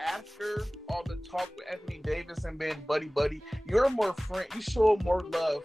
after all the talk with Anthony Davis and being buddy buddy, you're more friend. You show more love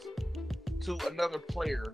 to another player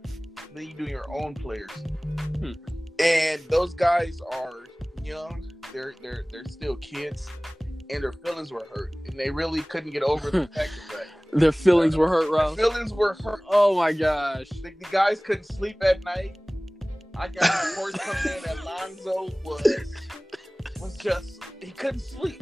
than you do your own players. Hmm. And those guys are young. They're they're they're still kids, and their feelings were hurt, and they really couldn't get over the fact that their feelings uh, were hurt. Feelings were hurt. Oh my gosh! The, the guys couldn't sleep at night. I got reports coming in that Lonzo was was just he couldn't sleep.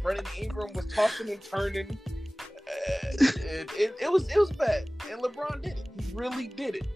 Brandon Ingram was tossing and turning. Uh, it, it, it, was it was bad, and LeBron did it. He really did it.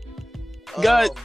God, um,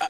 I,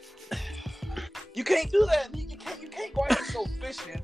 you can't do that. You can't you can't go out and go fishing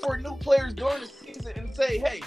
for new players during the season and say, hey,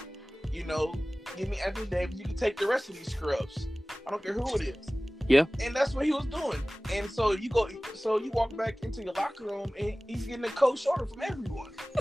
you know, give me Anthony Davis. You can take the rest of these scrubs. I don't care who it is. Yeah. And that's what he was doing. And so you go, so you walk back into your locker room, and he's getting a cold shoulder from everyone.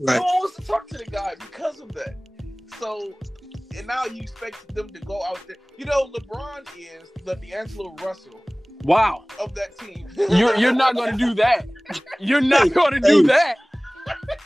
right. No one wants to talk to the guy because of that. So, and now you expect them to go out there. You know, LeBron is the D'Angelo Russell. Wow. Of that team. you're you're not going to do that. You're not hey, going to do hey. that.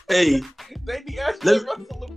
Hey. they D'Angelo Russell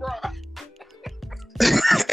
LeBron.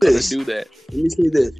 this. do that. Let me say this.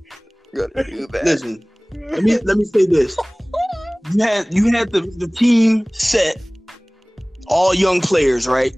Gotta do that. Listen, let me let me say this. You had you had the, the team set, all young players, right?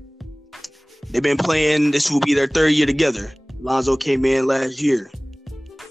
They've been playing. This will be their third year together. Lonzo came in last year,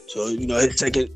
so you know his second.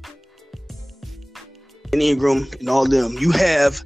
And Ingram and all them. You have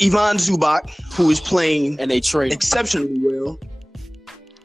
Ivan Zubac, who is playing and they trade exceptionally well.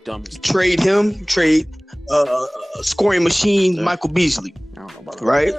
Dumb. Trade him. Trade uh, scoring machine, yeah. Michael Beasley. right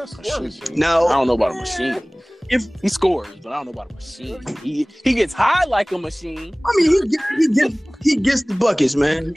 now, I don't know about a machine. If he scores, but I don't know about a machine. He he gets high like a machine. I mean, he gets he gets, he gets the buckets, man.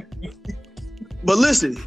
But listen,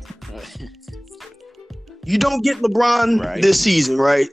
you don't get LeBron right. this season, right?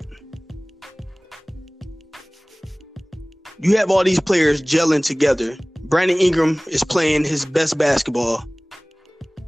You have all these players gelling together. Brandon Ingram is playing his best basketball.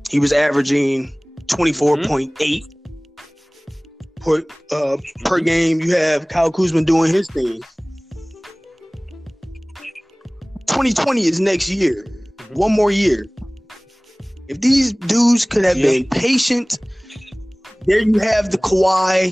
He was averaging 24.8 mm-hmm. per, uh, per game. You have Kyle Kuzma doing his thing. 2020 is next year. Mm-hmm. One more year. If these dudes could have been patient, there you have the Kawhi,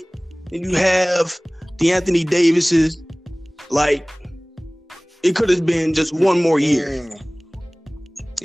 and you have the Anthony Davises. Like, it could have been just one more year. Mm.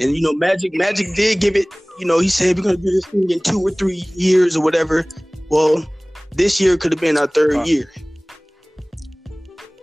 And you know, Magic Magic did give it you know, he said we're gonna do this thing in two or three years or whatever. Well, this year could have been our third wow. year.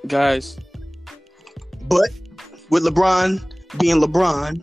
Guys. But with LeBron being LeBron,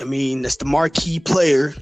I mean, that's the marquee player.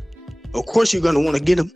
Of course you're gonna want to get him.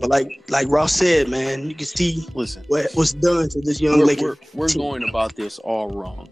But like like Ross said, man, you can see Listen, what what's done to this young we're, Laker. we're, we're team. going about this all wrong.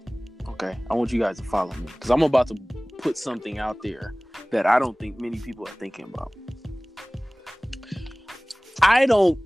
Okay, I want you guys to follow me because I'm about to put something out there that I don't think many people are thinking about. I don't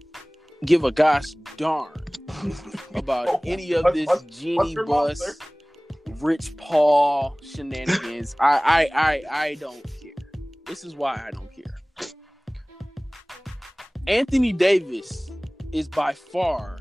give a gosh darn about any of this What's- Jeanie Buss? Rich Paul shenanigans. I, I I I don't care. This is why I don't care. Anthony Davis is by far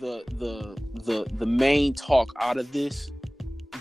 the the the the main talk out of this,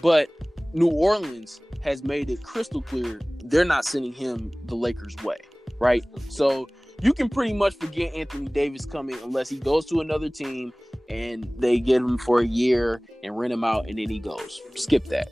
but New Orleans has made it crystal clear they're not sending him the Lakers' way, right? So you can pretty much forget Anthony Davis coming unless he goes to another team and they get him for a year and rent him out and then he goes. Skip that.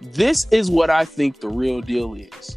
This is what I think the real deal is.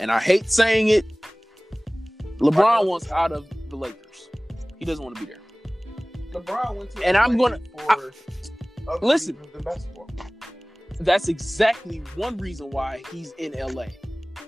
And I hate saying it. LeBron wants out of the Lakers. He doesn't want to be there. LeBron went to And I'm gonna- for other listen. Reasons than basketball. That's exactly one reason why he's in LA.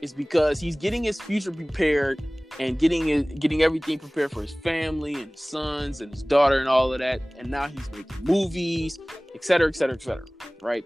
Is because he's getting his future prepared and getting getting everything prepared for his family and his sons and his daughter and all of that. And now he's making movies, et cetera, et cetera, et cetera. Right.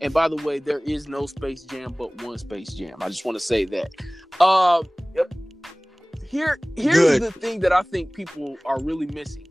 And by the way, there is no Space Jam but one Space Jam. I just want to say that. Um, Yep. Here, here's Good. the thing that I think people are really missing.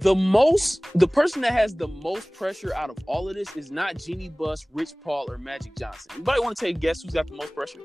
The most, the person that has the most pressure out of all of this is not Jeanie Buss, Rich Paul, or Magic Johnson. Anybody want to take a guess who's got the most pressure?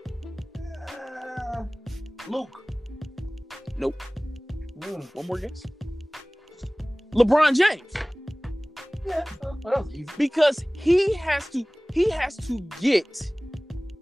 Uh, Luke. Nope. Hmm. One more guess. LeBron James, Yeah, that was easy. because he has to, he has to get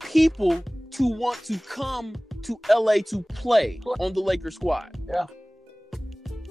people to want to come to LA to play on the Lakers squad. Yeah.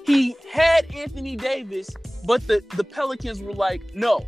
He had Anthony Davis, but the, the Pelicans were like, no.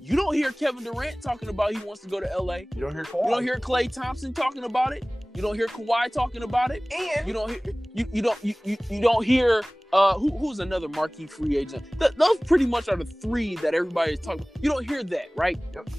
You don't hear Kevin Durant talking about he wants to go to LA. You don't hear Kawhi. You don't hear Klay Thompson talking about it. You don't hear Kawhi talking about it. and You don't hear you, you don't you, you, you don't hear uh who, who's another marquee free agent. Th- those pretty much are the three that everybody is talking. about. You don't hear that, right? Yep.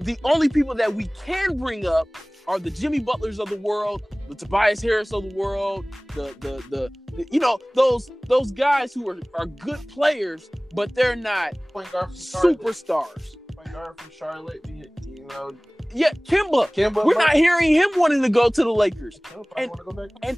The only people that we can bring up are the Jimmy Butlers of the world, the Tobias Harris of the world, the the the, the you know those those guys who are, are good players, but they're not point guard from superstars. Point guard from Charlotte. You, you know, Yeah, Kemba. Kemba. We're not hearing him wanting to go to the Lakers. Kemba and- to go back.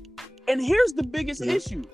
And here's the biggest Yeah. issue.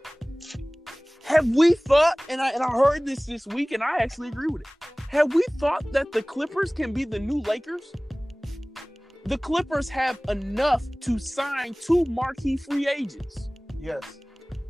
Have we thought, and I and I heard this this week, and I actually agree with it. Have we thought that the Clippers can be the new Lakers? The Clippers have enough to sign two marquee free agents. Yes.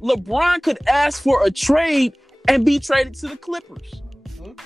LeBron could ask for a trade and be traded to the Clippers. Mhm.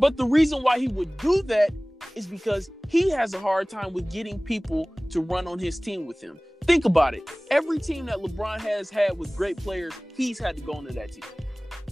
But the reason why he would do that is because he has a hard time with getting people to run on his team with him. Think about it. Every team that LeBron has had with great players, he's had to go into that team.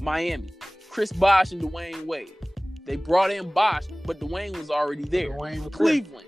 Miami, Chris Bosh and Dwyane Wade. They brought in Bosh, but Dwyane was already there. Dwyane there. Cleveland.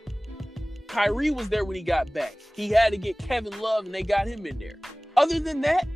Kyrie was there when he got back. He had to get Kevin Love, and they got him in there. Other than that,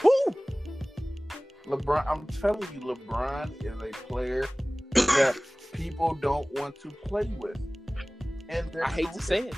who? LeBron, I'm telling you, LeBron is a player that people don't want to play with. And I hate to say it.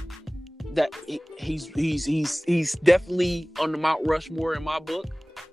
That he's he's he's he's definitely on the Mount Rushmore in my book.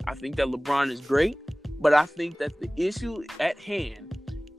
I think that LeBron is great, but I think that the issue at hand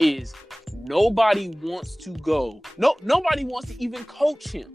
is nobody wants to go. No, nobody wants to even coach him.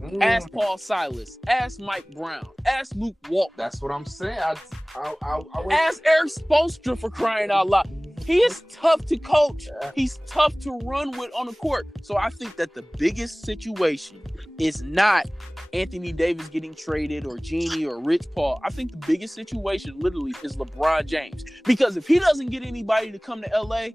Mm, Ask Paul Silas. Ask Mike Brown. Ask Luke Walton. that's what I'm saying. I, I, I, I Ask Erik Spoelstra for crying out loud. He is tough to coach. He's tough to run with on the court. So I think that the biggest situation is not Anthony Davis getting traded or Jeanie or Rich Paul. I think the biggest situation literally is LeBron James. Because if he doesn't get anybody to come to LA,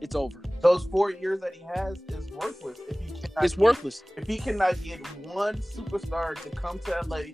it's over. Those four years that he has is worthless. If he cannot It's get- worthless. If he cannot get one superstar to come to LA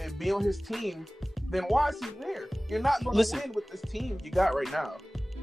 and be on his team, then why is he there? You're not going to win with this team you got right now.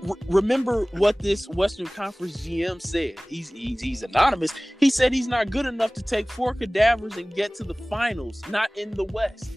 Re- remember what this Western Conference GM said. He's, he's he's anonymous. He said he's not good enough to take four cadavers and get to the finals, not in the West.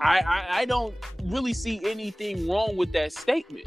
I I, I don't really see anything wrong with that statement.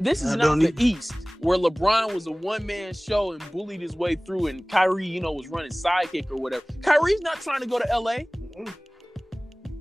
This is I not the either. East, where LeBron was a one man show and bullied his way through, and Kyrie, you know, was running sidekick or whatever. Kyrie's not trying to go to LA. Mm-mm.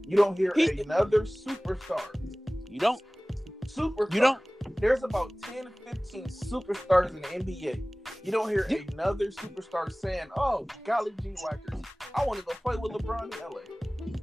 You don't hear He- another superstar. You don't. Superstar. You don't. There's about 10, 15 superstars in the NBA. You don't hear Yeah. another superstar saying, "Oh, golly gee whackers, I want to go play with LeBron in LA."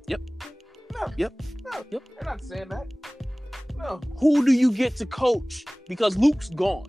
Yep. No. Yep. No. Yep. They're not saying that. No. Who do you get to coach? Because Luke's gone.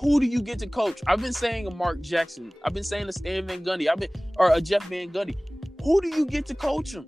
Who do you get to coach? I've been saying a Mark Jackson. I've been saying a Stan Van Gundy. I've been or a Jeff Van Gundy. Who do you get to coach him?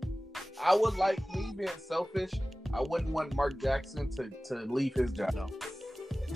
I would like me being selfish. I wouldn't want Mark Jackson to, to leave his job. No.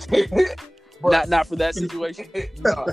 But- Not not for that situation. no,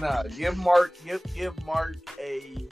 no. Give Mark, give give Mark a,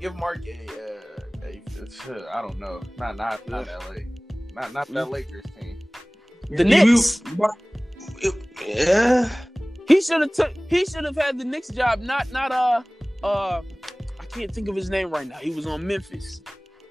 give Mark a, uh, a, a I don't know, not not not LA, not not that Mm. Lakers team. The You- Knicks. Yeah. He should have took. He should have had the Knicks job. Not not uh uh. I can't think of his name right now. He was on Memphis,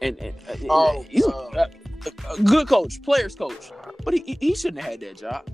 and, and uh, Oh, he's a, uh, a- a good coach, players coach. But he he shouldn't have had that job.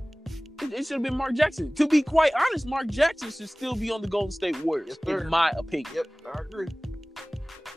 It, it should have been Mark Jackson. To be quite honest, Mark Jackson should still be on the Golden State Warriors, Yes, in my opinion. Yep, I agree.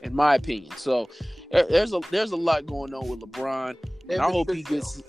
In my opinion. So there's a there's a lot going on with LeBron, and I David hope he gets.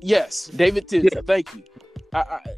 Yes, David Fizdale. Thank you. I, I I-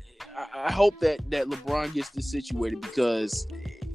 I hope that that LeBron gets this situated because.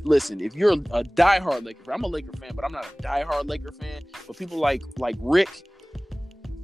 Listen, if you're a diehard Laker fan, I'm a Laker fan, but I'm not a diehard Laker fan. But people like like Rick,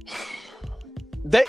they,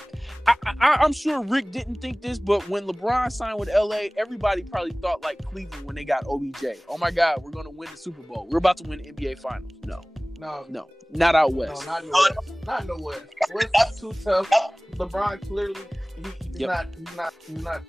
I, I, I'm sure Rick didn't think this, but when LeBron signed with LA, everybody probably thought like Cleveland when they got OBJ. Oh my God, we're gonna win the Super Bowl. We're about to win the NBA Finals. No, No, no, not out no, west. not in the West. Not in the West. West is too tough. LeBron clearly, he, he's Yep. not, he's not, he's not.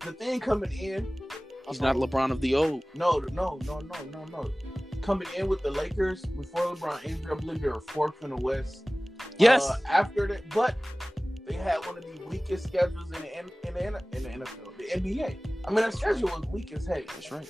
The thing coming in, He's not LeBron of the old. No, no, no, no, no, no. Coming in with the Lakers before LeBron injury, I believe they were fourth in the West. Yes, Uh, after that, but they had one of the weakest schedules in the in the, in the NFL, the NBA. I mean, their schedule was weak as heck. that's right.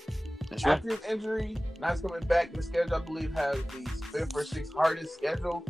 That's right. After his injury, now he's coming back. The schedule, I believe, has the fifth or sixth hardest schedule.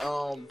Um,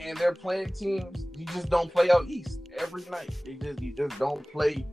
and they're playing teams. You just don't play out east every night. You just you just don't play.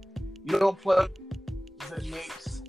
You don't play the Knicks.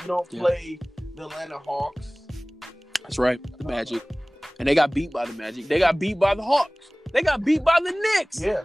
You don't Yeah. play the Atlanta Hawks. That's right. The Magic, and they got beat by the Magic. They got beat by the Hawks. They got beat by the Knicks. Yeah,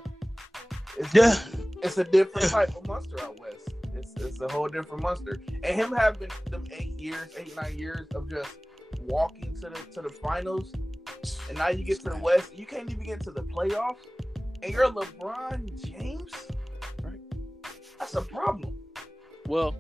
it's, Yeah. it's a different type of monster out west. It's it's a whole different monster. And him having them eight years, eight nine years of just walking to the to the finals, and now you get to the West, you can't even get to the playoffs, and you're LeBron James. Right. That's a problem. Well,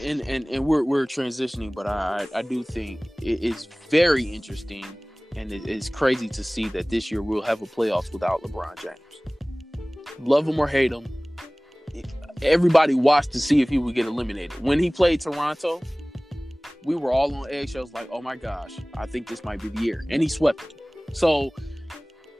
and and and we're we're transitioning, but I I do think it's very interesting, and it, it's crazy to see that this year we'll have a playoffs without LeBron James. Love him or hate him, everybody watched to see if he would get eliminated. When he played Toronto, we were all on eggshells, like, oh my gosh, I think this might be the year, and he swept it. So.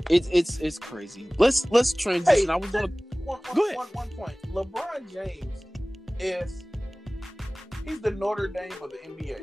It's it's it's crazy. Let's let's transition. Hey, I was gonna One, one, Go ahead. one- one point. LeBron James is he's the Notre Dame of the NBA.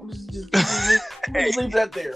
I'm just just, just, just leave that there.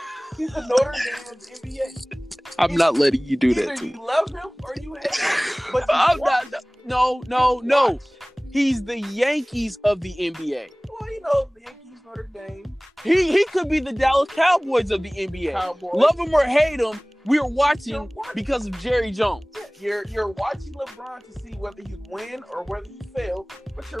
He's the Notre Dame of the NBA. I'm not letting you do that to me. you love him or you hate him. But I'm watch. not. No, no, no. Watch. He's the Yankees of the NBA. Well, you know, the Yankees, Notre Dame, He he could be the Dallas Cowboys of the NBA. Cowboys. Love him or hate him, we're watching watching. because of Jerry Jones. You're you're watching LeBron to see whether you win or whether you fail, but you're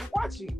watching.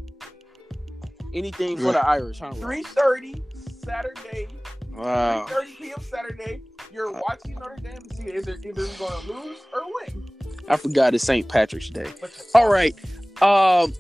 Anything for the Irish, huh? Three thirty Saturday, Wow. 3:30 p.m. Saturday. You're watching Notre Dame to see either either you're going to lose or win. I forgot it's St. Patrick's Day. All right. Um,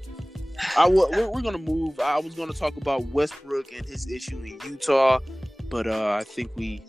I w- we're, we're gonna move. I was gonna talk about Westbrook and his issue in Utah, but uh, I think we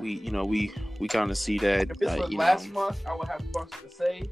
we you know we we kind of see that. if this uh, was you last know, month, I would have a bunch to say.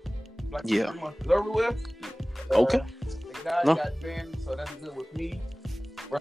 Like Yeah. three months is over with. Uh, Okay. The guy No. got banned, so that's good with me.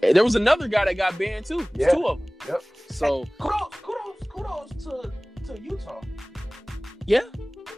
Hey, there was another guy that got banned too. Yeah. Two of them. Yep. So Kudos, kudos, kudos to to Utah. yeah,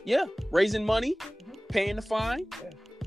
yeah, raising money, paying the fine.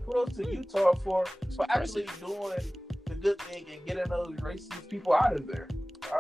Kudos to Utah for for actually doing the good thing and getting those racist people out of there.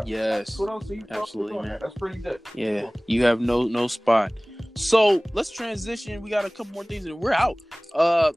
Yes. Kudos to Utah. Absolutely, man. that. That's pretty good. Yeah, you have no no spot. So let's transition. We got a couple more things and we're out. Uh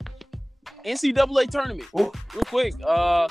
NCAA tournament. Ooh. Real quick. Uh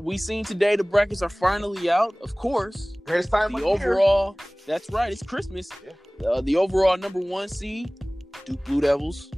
we seen today the brackets are finally out. Of course, Greatest time the the year. overall. That's right. It's Christmas. Yeah. Uh, the overall number one seed, Duke Blue Devils,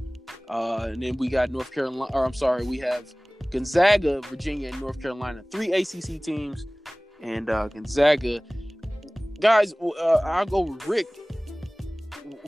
uh, and then we got North Carolina. Or I'm sorry, we have Gonzaga, Virginia, and North Carolina. Three ACC teams, and uh, Gonzaga. Guys, uh, I'll go with Rick.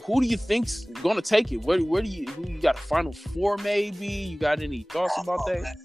Who do you think's going to take it? Where, where do you? Who you got? A Final Four, maybe? You got any thoughts about that?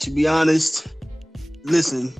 To be honest, listen,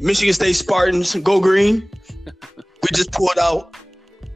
Michigan State Spartans, go green. we just pulled out,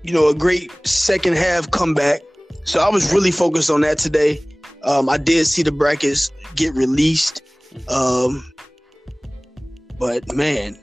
you know, a great second half comeback. So I was really focused on that today. Um, I did see the brackets get released. Um, but man,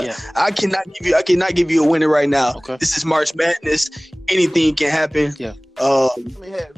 Yeah. I cannot give you I cannot give you a winner right now. Okay. This is March Madness. Anything can happen. Yeah. Um, Let me have-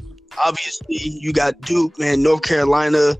obviously you got Duke, man, North Carolina.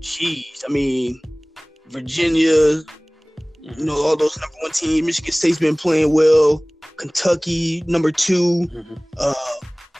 Jeez, I mean, Virginia, you know, all those number one teams. Michigan State's been playing well. Kentucky, number 2 Mhm. Uh,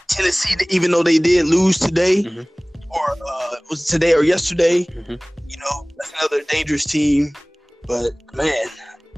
Tennessee, even though they did lose today, Mhm. or uh, was it today or yesterday? Mhm. You know, that's another dangerous team. But man,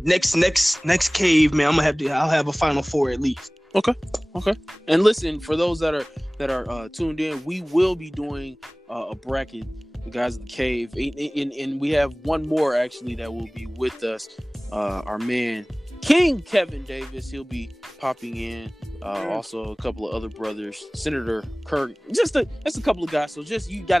next, next, next cave, man, I'm gonna have to. I'll have a Final Four at least. Okay. Okay. And listen, for those that are that are uh, tuned in, we will be doing uh, a bracket, the guys of the cave, and, and, and we have one more actually that will be with us. Uh, our man King Kevin Davis, he'll be popping in. Uh, also, a couple of other brothers, Senator Kirk, just a just a couple of guys. So just you got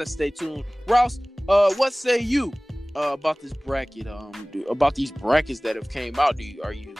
to stay tuned. Rouse, uh, what say you uh, about this bracket? Um, do, about these brackets that have came out? Do you, are you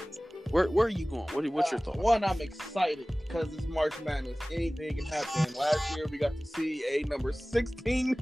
where where are you going? What, what's your Uh, thought? One, I'm excited because it's March Madness. Anything can happen. Last year, we got to see a number 16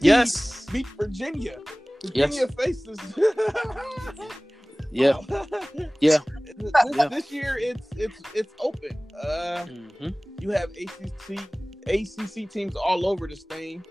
Yes. beat Virginia. Yes. Virginia faces. Yeah. Yeah. This, Yeah. this year, it's it's it's open. Uh, hmm you have ACC ACC teams all over this thing.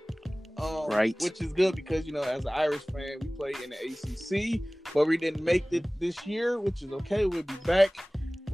Um, Right. Which is good because you know, as an Irish fan, we play in the ACC, but we didn't make it this year, which is okay. We'll be back.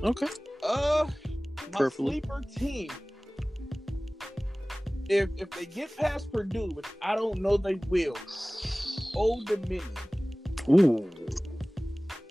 Okay. Uh, my Perfectly. sleeper team. If if they get past Purdue, which I don't know they will, Old Dominion. Ooh.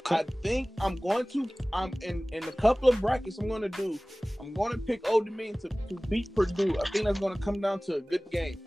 I think I'm going to. I'm in in a couple of brackets. I'm going to do. I'm going to pick Old Dominion to, to beat Purdue. I think that's going to come down to a good game.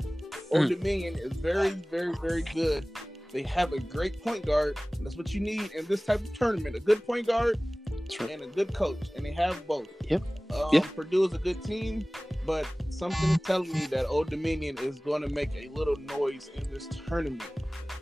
Old Dominion is very, very, very good. They have a great point guard. That's what you need in this type of tournament: a good point guard right. and a good coach, and they have both. Yep. Um, Yeah. Purdue is a good team, but something is telling me that Old Dominion is going to make a little noise in this tournament.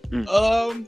Mm. Um,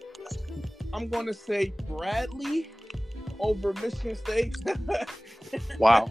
I'm going to say Bradley over Michigan State. Wow.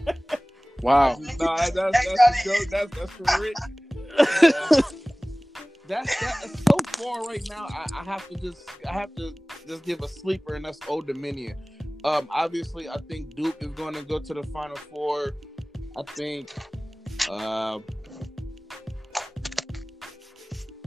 Wow. nah, that's that's a joke. That's that's for Rick. Uh, that's that's so far right now. I, I have to just I have to just give a sleeper, and that's Old Dominion. Um, obviously, I think Duke is going to go to the Final Four. I think, uh,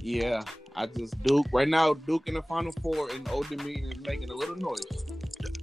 yeah, I just Duke right now. Duke in the Final Four, and Old Dominion is making a little noise.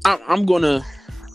I'm, I'm gonna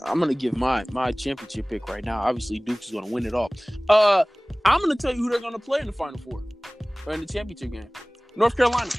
I'm gonna give my my championship pick right now. Obviously, Duke is gonna win it all. Uh, I'm gonna tell you who they're gonna play in the Final Four or in the championship game. North Carolina.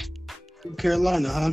Carolina, huh?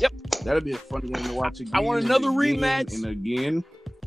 Yep. That'll be a fun game to watch again. I want and another again rematch. and again.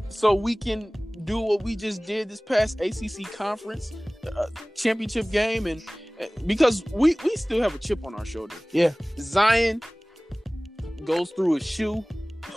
so we can do what we just did this past ACC conference uh, championship game, and uh, because we we still have a chip on our shoulder. Yeah. Zion goes through a shoe,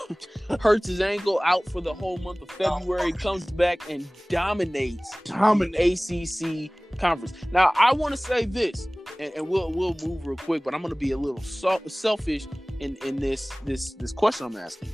hurts his ankle, out for the whole month of February, comes back and dominates Dominate. ACC conference. Now, I want to say this, and, and we'll we'll move real quick, but I'm going to be a little so- selfish in in this this this question I'm asking.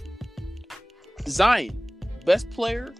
Zion, best player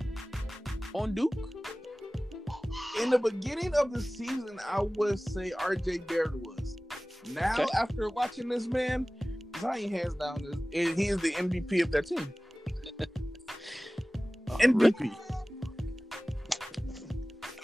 on Duke. In the beginning of the season, I would say RJ Barrett was. Now, Okay. after watching this man, Zion hands down is and he is the MVP of that team. MVP.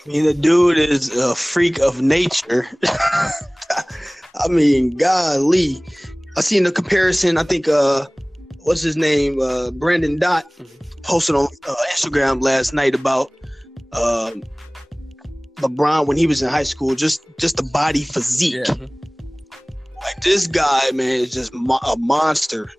I mean, the dude is a freak of nature. I mean, golly. I seen the comparison. I think, uh, what's his name? Uh, Brandon Dot posted on uh, Instagram last night about um, LeBron when he was in high school. Just, just the body physique. Yeah. Like this guy, man, is just mo- a monster.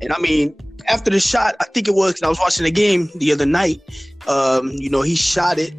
And I mean, after the shot, I think it was I was watching the game the other night. Um, you know, he shot it,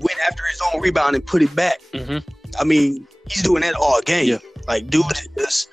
went after his own rebound and put it back. Mhm. I mean, he's doing that all game. Yeah. Like, dude is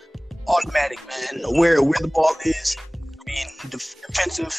automatic, man. Aware of where the ball is. I mean, def- defensive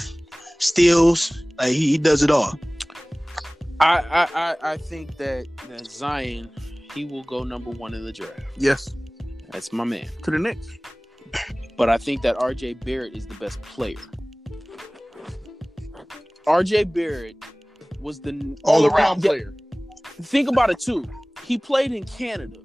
steals. Like he, he does it all. I, I, I, I think that, that Zion, he will go number one in the draft. Yes, That's my man. to the Knicks. But I think that RJ Barrett is the best player. RJ Barrett was the All All-around around. player. think about it too. He played in Canada.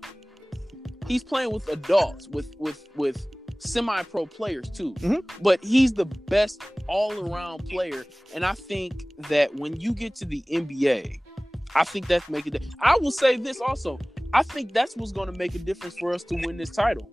He's playing with adults, with with with semi-pro players too. Mhm. But he's the best all-around player, and I think that when you get to the NBA, I think that's making. it. I will say this also. I think that's what's going to make a difference for us to win this title.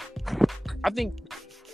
I think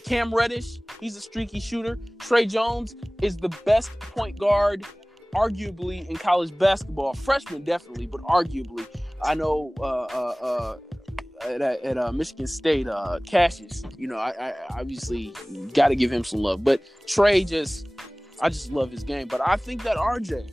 Cam Reddish, he's a streaky shooter. Tre Jones is the best point guard, arguably in college basketball. Freshman, definitely, but arguably. I know uh, uh, uh, at, at uh, Michigan State, uh, Cassius. You know, I, I obviously got to give him some love. But Tre just, I just love his game. But I think that RJ,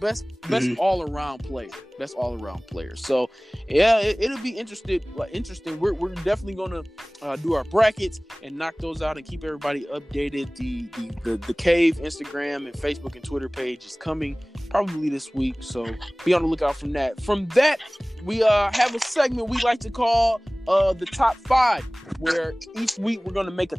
best best Mhm. all around player, best all around player. So yeah, it, it'll be interesting. Like, interesting. We're, we're definitely gonna uh, do our brackets and knock those out and keep everybody updated. The, the the the cave Instagram and Facebook and Twitter page is coming probably this week. So be on the lookout from that. From that, we uh have a segment we like to call uh the top five, where each week we're gonna make a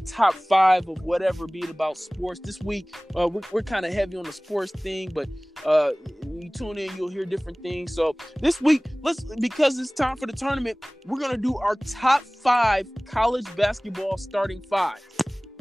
top five of whatever, be it about sports. This week, uh, we're, we're kind of heavy on the sports thing, but uh, when you tune in, you'll hear different things. So this week, let's because it's time for the tournament, we're gonna do our top five college basketball starting five.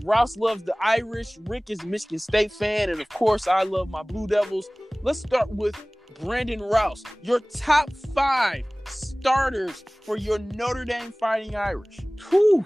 Rouse loves the Irish. Rick is Michigan State fan, and of course, I love my Blue Devils. Let's start with Brandon Rouse. Your top five starters for your Notre Dame Fighting Irish. Whew.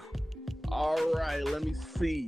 All right, let me see.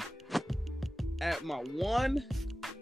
At my one,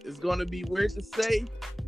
it's gonna be weird to say.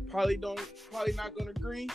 Probably don't, probably not gonna agree.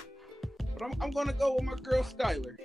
But I'm, I'm gonna go with my girl Skylar.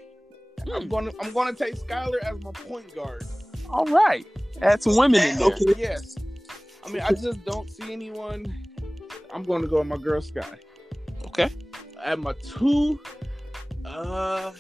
I'm Hmm. gonna, I'm gonna take Skylar as my point guard. All right, some women in there. Okay. Yes. I mean, I just don't see anyone. I'm gonna go with my girl Sky. Okay. At my two, uh,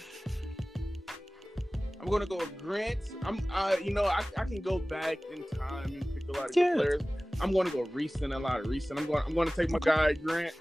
I'm gonna go with Grant. I'm, uh, you know, I, I can go back in time and pick a lot of Yeah. good players. I'm going to go recent, a lot of recent. I'm going, I'm going to take my Okay. guy Grant.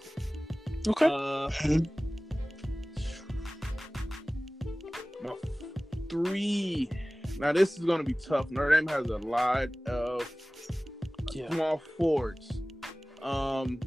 Okay. Uh, my three. Now this is going to be tough. Notre Dame has a lot of Yeah. small forwards. Um,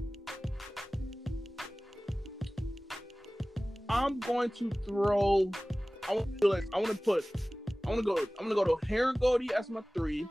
I'm going to throw. I want to like. I want to put. I want to go. I'm going to go to Harangody as my three.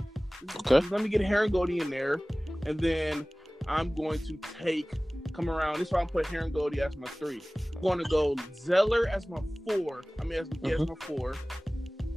Okay. Let me get Harangody in there, and then I'm going to take. Come around. This is why I'm put Harangody as my three. I'm going to go Zeller as my four. I mean, as, yeah, as mm-hmm. my four,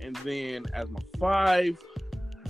and then as my five.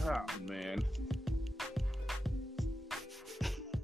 Oh man.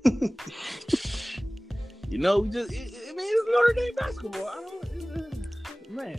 You know, we just, it, I mean, it's Notre Dame basketball. I don't, man.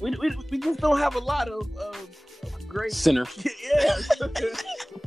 We, we, we just don't have a lot of, of, of great. Center. yeah.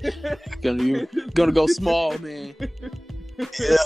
Gonna gonna go small, man. Yeah.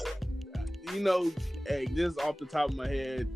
you know, hey, just off the top of my head,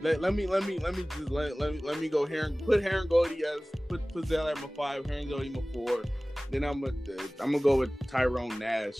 let, let me let me let me just let, let me let me go here and put Harangody as put put Zell at my five, Harangody my four. Then I'm gonna uh, I'm gonna go with Tyrone Nash.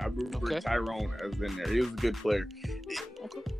I remember Okay. Tyrone has been there. He was a good player.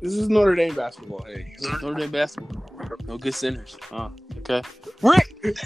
This is Notre Dame basketball. Hey, Notre Dame basketball. No good centers. Uh, okay. Rick,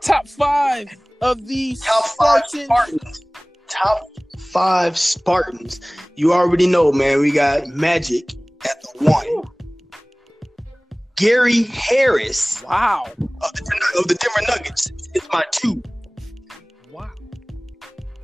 top five of these Top five Spartans. Spartans. Top five Spartans. You already know, man. We got Magic at the one. Gary Harris Wow. of the, of the Denver Nuggets is my two.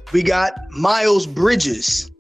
Wow. We got Miles Bridges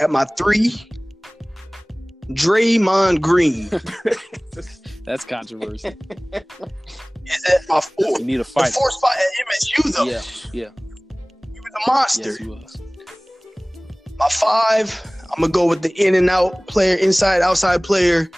at my three. Draymond Green That's controversial. is at my four. You need a The fight. four spot at MSU though. Yeah, yeah. He was a monster. Yes, he was. My five, I'm gonna go with the in and out player, inside outside player,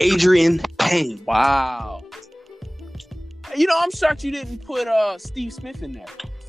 Adreian Payne. Wow. You know, I'm shocked you didn't put uh Steve Smith in there.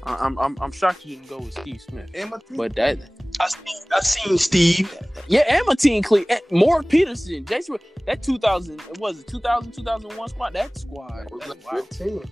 I- I'm I'm I'm shocked you didn't go with Steve Smith. Emma T. But that I seen, I seen Steve. yeah, and Mateen Cle and Moore Peterson, Jason that 2000 it was it 2000 2001 squad. That squad. was That's like wild. 15.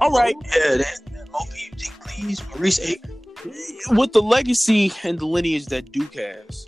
All right. Yeah, that, that OPG, please, Maurice Aker. with the legacy and the lineage that Duke has,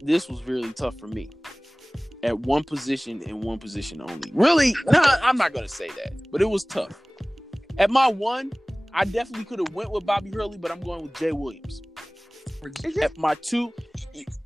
this was really tough for me. At one position and one position only. Really? Nah, I'm not gonna say that, but it was tough. At my one, I definitely could have went with Bobby Hurley, but I'm going with Jay Williams. At my two,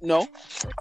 no.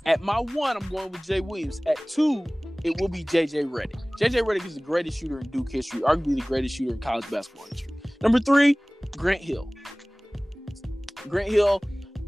At my one, I'm going with Jay Williams. At two, it will be JJ Redick. JJ Redick is the greatest shooter in Duke history, arguably the greatest shooter in college basketball history. Number three, Grant Hill. Grant Hill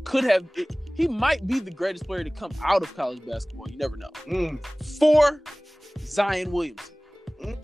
could have, he might be the greatest player to come out of college basketball. You never know. Mm. Four, Zion Williamson.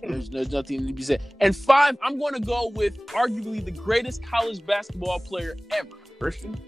There's, there's nothing to be said. And five, I'm going to go with arguably the greatest college basketball player ever, Christian,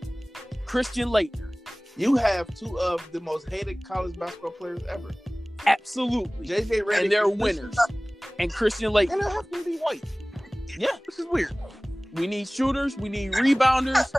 Christian Laettner. you have two of the most hated college basketball players ever. Absolutely. JJ Redick and they're winners. And Christian Laettner. And they have to be white. Yeah. This is weird. We need shooters. We need rebounders.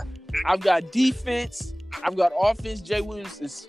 I've got defense. I've got offense. Jay Williams is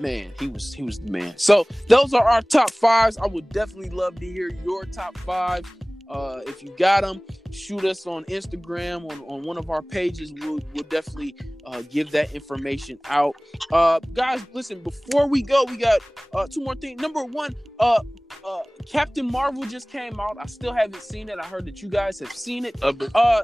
man. He was he was the man. So those are our top fives. I would definitely love to hear your top five. Uh, if you got them, shoot us on Instagram on, on one of our pages. We'll, we'll definitely uh, give that information out. Uh, guys, listen, before we go, we got uh, two more things. Number one, uh, uh, Captain Marvel just came out. I still haven't seen it. I heard that you guys have seen it. Uh,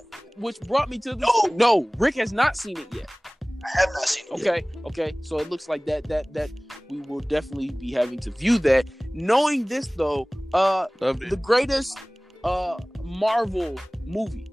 which brought me to the. No. no, Rick has not seen it yet. I have not seen it. yet. Okay, okay. So it looks like that that that we will definitely be having to view that. Knowing this though, uh Loved the greatest uh Marvel movie.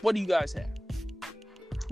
What do you guys have?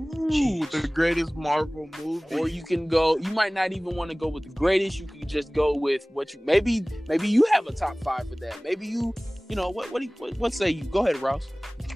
Ooh, the greatest Marvel movie. Or you can go you might not even want to go with the greatest. You can just go with what you maybe maybe you have a top 5 for that. Maybe you you know what what do you, what, what say you? Go ahead, Rouse.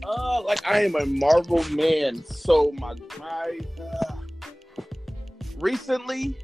Uh, like I am a Marvel man, so my my uh, recently,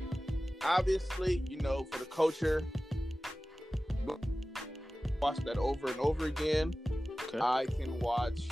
obviously, you know, for the culture, watch that over and over again. Okay. I can watch.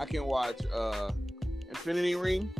I can watch uh Infinity Ring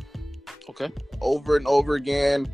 Okay. over and over again.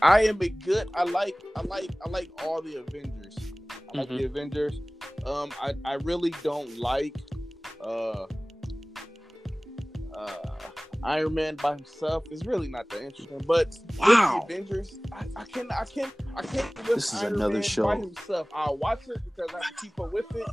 I am a good. I like. I like. I like all the Avengers. I like Mhm. the Avengers. Um, I I really don't like uh uh Iron Man by himself. It's really not that interesting. But Wow. the Avengers, I, I can I can I can't This is Iron another Man show. by himself. I'll watch it because I have to keep up with it,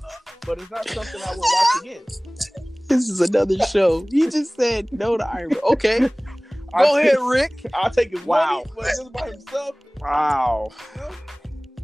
but it's not something I will watch again. This is another show. He just said no to Iron Man. Okay. I'll Go take- ahead, Rick. I'll take his Wow. money, but just by himself, Wow. you know,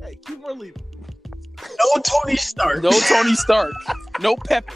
hey, keep on leaving. No Tony Stark. No Tony Stark. No pepper.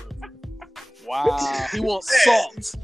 Wow. He wants salt,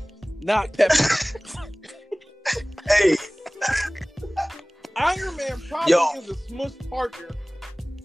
not pepper. Hey, Iron Man probably Yo. is a Smush Parker.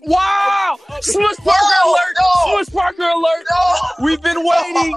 Wow. Smush Parker No, alert. no. Smush Parker alert. no. We've been waiting.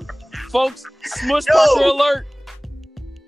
Folks, Smush Yo. Parker alert.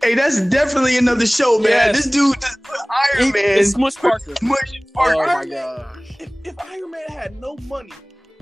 Hey, that's definitely another show, man. Yes. This dude just put Iron He- Man. It's Smush Parker. Smush Oh Parker. my Iron Man- gosh. If, if Iron Man had no money,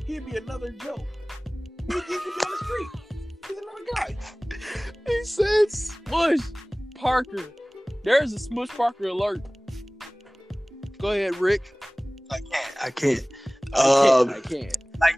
he'd be another Joe. He, he could be on the street. He's another guy. He said Smush Parker. There's a Smush Parker alert. Go ahead, Rick. I can't. I can't. I Um, can't. I can't. like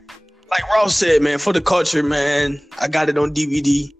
Ross said, man, for the culture, man, I got it on DVD.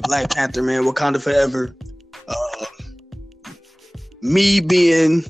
Black Panther, man, Wakanda Forever. Uh, me being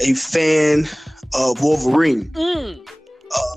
a fan of Wolverine, Mm. uh,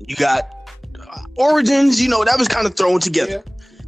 you got uh, Origins. You know that was kind of thrown together.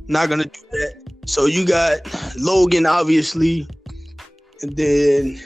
Not gonna do that. So you got Logan, obviously, and then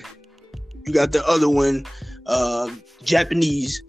you got the other one, uh, Japanese.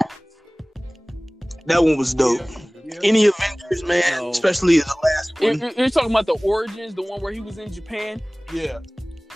That one was dope. Yeah. Any Avengers, man, No. especially the last You're, one. you're- you're talking about the origins, the one where he was in Japan. Yeah.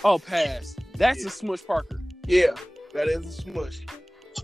Oh, pass. That's Yeah. a Smush Parker. Yeah. That is a smush.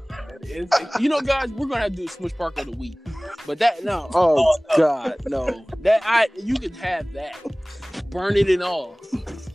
That is You know, guys, we're gonna have to do a Smush Parker of the week. But that no. Oh, oh God, no. That I you can have that. Burn it and all.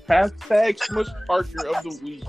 hashtag smush Parker of the week.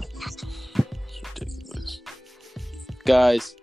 Guys,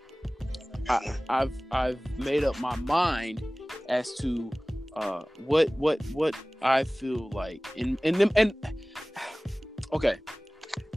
I, I've I've made up my mind as to uh, what what what I feel like and and them and okay,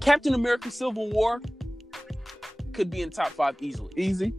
Captain America: Civil War could be in top five easily. Easy,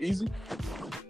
easy.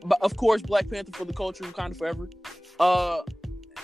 But of course, Black Panther for the culture, kind of forever. Uh,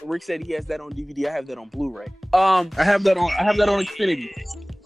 Rick said he has that on DVD. I have that on Blu-ray. Um, I have that on. I have that on Xfinity.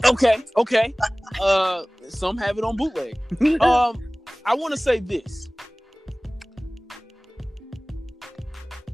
Okay, okay. Uh, some have it on bootleg. Um, I want to say this: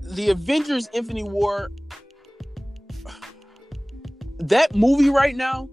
the Avengers: Infinity War. That movie right now,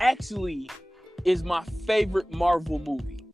actually, is my favorite Marvel movie.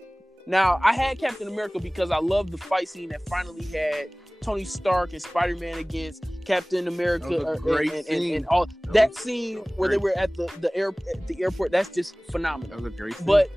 Now, I had Captain America because I love the fight scene that finally had Tony Stark and Spider Man against Captain America uh, great and, and, and, and all That that was scene where they were at the the air at the airport. That's just phenomenal. That was a great. Scene. But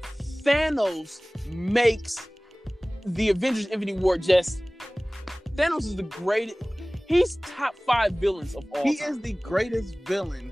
Thanos makes the Avengers Infinity War just Thanos is the greatest. He's top five villains of all he time. is the greatest villain.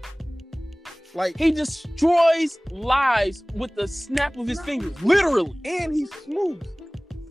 Like, He destroys lives with the snap of his No. fingers, literally, and he's smooth.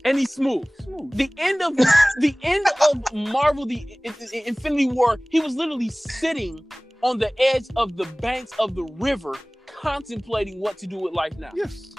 And he's smooth. Smooth. The end of the end of Marvel, the I- I- Infinity War, he was literally sitting on the edge of the banks of the river, contemplating what to do with life now. Yes.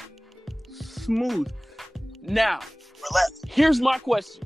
Smooth. Now, Relax. here's my question.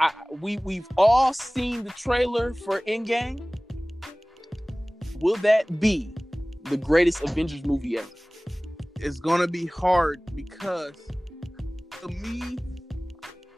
I, we we've all seen the trailer for Endgame. Will that be the greatest Avengers movie ever? It's gonna be hard because to me,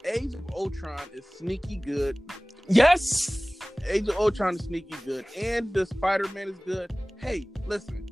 Age of Ultron is sneaky good. Yes. Age of Ultron is sneaky good, and the Spider Man is good. Hey, listen,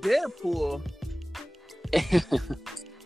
Deadpool.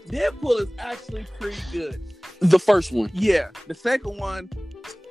Deadpool is actually pretty good. the first one. Yeah, the second one.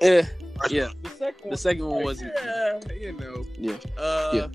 Eh, yeah. The second one. The second one wasn't. Yeah, you know. Yeah. Uh, Yeah.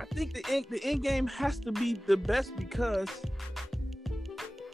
I think the end, the end game has to be the best because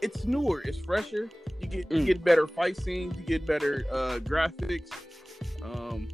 it's newer, it's fresher. You get you Mm. get better fight scenes, you get better uh, graphics. Um,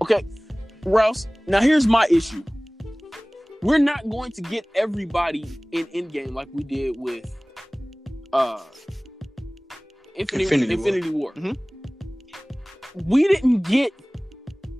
Okay, Rouse. Now here's my issue. We're not going to get everybody in Endgame like we did with uh Infinity Infinity Infinity, War. War. Mhm. We didn't get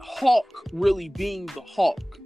Hawk really being the Hawk,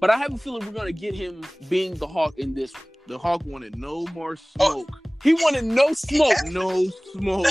but I have a feeling we're gonna get him being the Hawk in this. one. the Hawk wanted no more Oh. He wanted no smoke. no smoke.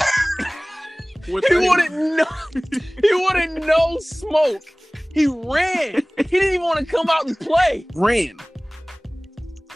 With He wanted no. He wanted no smoke. He ran. He didn't even want to come out and play. ran.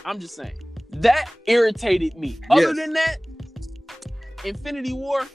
I'm just saying that irritated me. Other than that, Infinity War,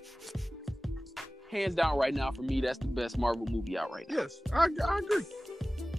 hands down, right now for me, that's the best Marvel movie out right now. Yes, I, I agree.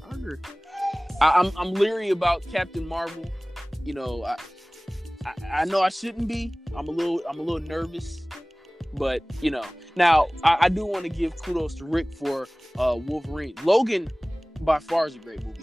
I agree. I, I'm I'm leery about Captain Marvel. You know, I, I I know I shouldn't be. I'm a little I'm a little nervous, but you know, now I, I do want to give kudos to Rick for uh, Wolverine. Logan, by far, is a great movie.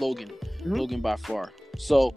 Logan, Mhm. Logan by far. So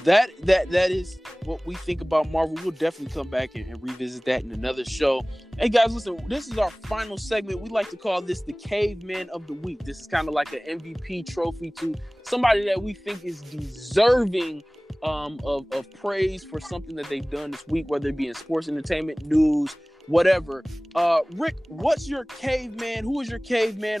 that that that is what we think about Marvel. We'll definitely come back and, and revisit that in another show. Hey guys, listen, this is our final segment. We like to call this the Caveman of the Week. This is kind of like an MVP trophy to somebody that we think is deserving um, of, of praise for something that they've done this week, whether it be in sports, entertainment, news, whatever. Uh, Rick, what's your caveman? Who is your caveman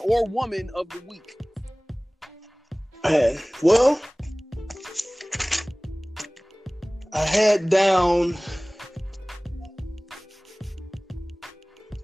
or woman of the week? Man, well, I had down.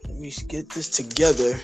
Let me get this together.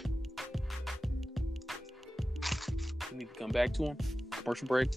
We need to come back to him. Commercial break.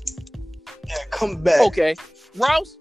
Yeah, come back. Okay, Rouse.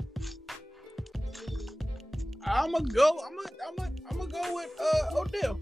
I'm gonna go. I'm gonna. I'm gonna. I'm gonna go with uh, Odell.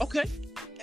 Okay.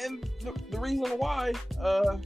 and the, the reason why uh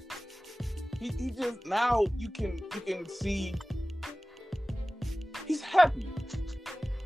he, he just now you can you can see he's happy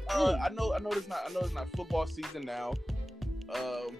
uh Hmm. i know i know it's not i know it's not football season now um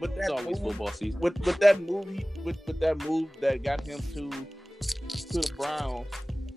but It's that always move, football season. with with that move he, with with that move that got him to to the browns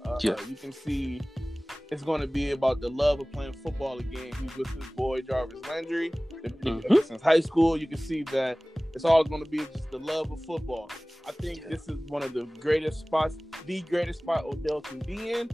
uh, Yeah. you can see it's going to be about the love of playing football again. He's with his boy Jarvis Landry They've been together Mhm. since high school. You can see that it's all going to be just the love of football. I think Yeah. this is one of the greatest spots, the greatest spot Odell can be in.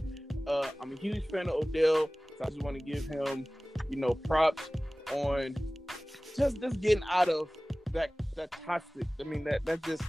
Uh, I'm a huge fan of Odell So I just want to give him, you know, props on just just getting out of that that toxic. I mean that that just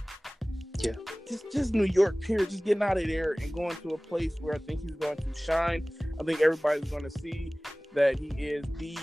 Yeah. just just New York period. Just getting out of there and going to a place where I think he's going to shine. I think everybody's going to see that he is the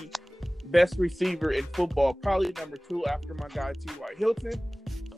best receiver in football, probably number two after my guy T.Y. Hilton.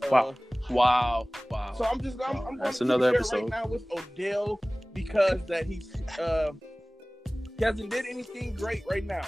Uh, Wow. Wow. Wow. so I'm just I'm, I'm That's another episode. right now with Odell because that he's uh, he hasn't did anything great right now,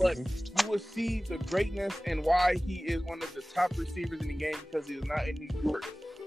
but Mm-hmm. you will see the greatness and why he is one of the top receivers in the game because he is not in New York.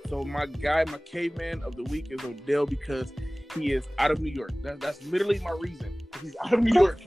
So my guy, my caveman of the week is Odell because he is out of New York. That, that's literally my reason. He's out of New York.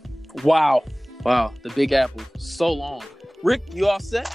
Wow. Wow. The Big Apple. So long. Rick, you all set?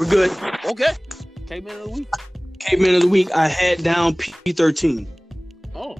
We're good. Okay. Caveman of the week. Caveman of the week. I had down P13 Oh.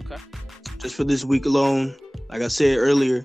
Okay. just for this week alone. Like I said earlier,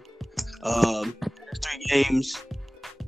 um, three games,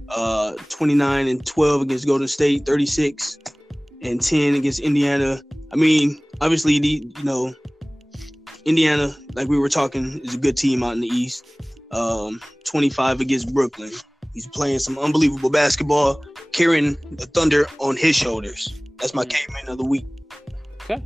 uh, 29 and 12 against Golden State, 36 and 10 against Indiana. I mean, obviously, the you know, Indiana, like we were talking, is a good team out in the East. Um, 25 against Brooklyn. He's playing some unbelievable basketball, carrying the Thunder on his shoulders. That's my Mm. caveman of the week. Okay.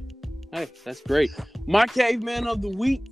Hey, that's great. My caveman of the week,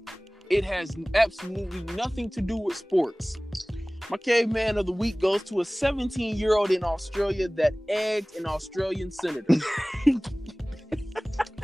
it has absolutely nothing to do with sports. My caveman of the week goes to a 17 year old in Australia that egged an Australian senator.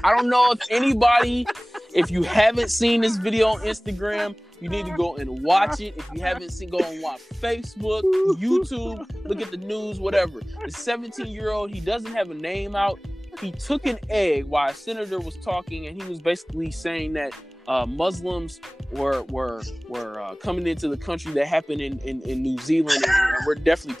I don't know if anybody, if you haven't seen this video on Instagram, you need to go and watch it. If you haven't seen, go and watch Facebook, YouTube, look at the news, whatever. The 17 year old, he doesn't have a name out. He took an egg while a senator was talking, and he was basically saying that uh, Muslims were were were uh, coming into the country that happened in, in, in New Zealand, and, and we're definitely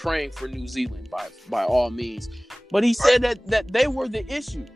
praying for New Zealand by by all means. But he said that that they were the issue,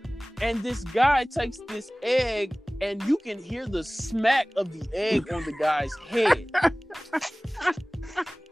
and this guy takes this egg, and you can hear the smack of the egg on the guy's head.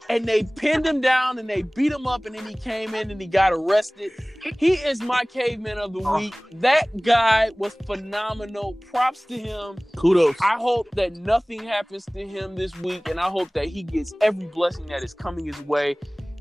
And they pinned him down and they beat him up, and then he came in and he got arrested. He is my caveman of the oh. week. That guy was phenomenal. Props to him. Kudos. I hope that nothing happens to him this week, and I hope that he gets every blessing that is coming his way.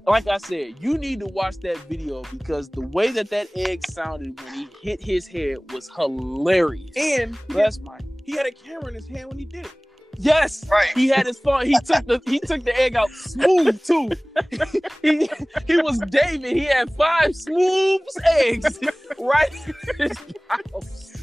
Like I said, you need to watch that video because the way that that egg sounded when he hit his head was hilarious. and he, That's my he had a camera in his hand when he did it. yes. Right. He had his phone. He took the he took the egg out smooth too. he he was David. He had five smooth eggs right in his mouth.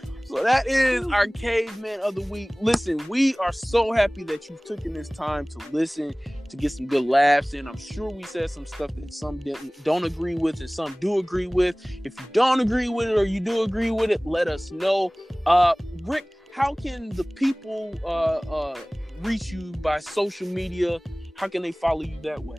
So that is our caveman of the week. Listen, we are so happy that you've taken this time to listen, to get some good laughs in. I'm sure we said some stuff that some didn't, don't agree with and some do agree with. If you don't agree with it or you do agree with it, let us know. Uh, Rick, how can the people uh, uh, reach you by social media? How can they follow you that way?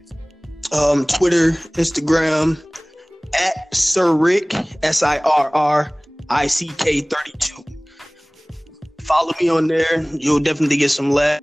um, Twitter, Instagram, at Sir Rick, S I R R I C K 32. Follow me on there. You'll definitely get some laugh.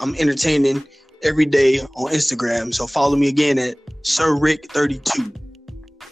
I'm entertaining every day on Instagram. So follow me again at Sir Rick 32.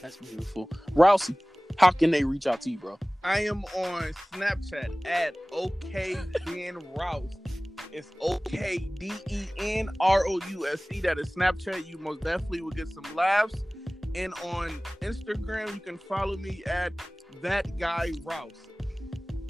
That's beautiful. Rousey, how can they reach out to you, bro? I am on Snapchat at OKDenRouse. It's O K D E N R O U S E. That is Snapchat. You most definitely will get some laughs. And on Instagram, you can follow me at that guy Rouse.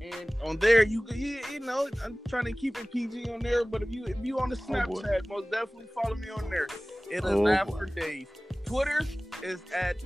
And on there, you you, you know I'm trying to keep it PG on there. But if you if you on the Oh. Snapchat, most definitely follow me on there. It'll Oh, laugh boy. for days. Twitter is at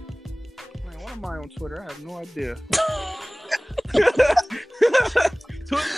man. What am I on Twitter? I have no idea.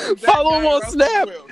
Is Follow him on Rouse Snap. well.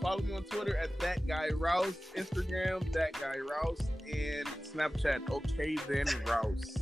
Follow me on Twitter at that guy Rouse, Instagram that guy Rouse, and Snapchat. Okay, then Rouse.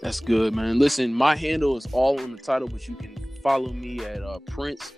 That's good, man. Listen, my handle is all on the title, but you can follow me at uh, Prince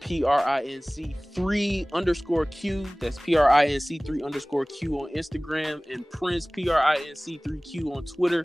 P R I N C three underscore Q. That's P R I N C three underscore Q on Instagram and Prince P R I N C three Q on Twitter.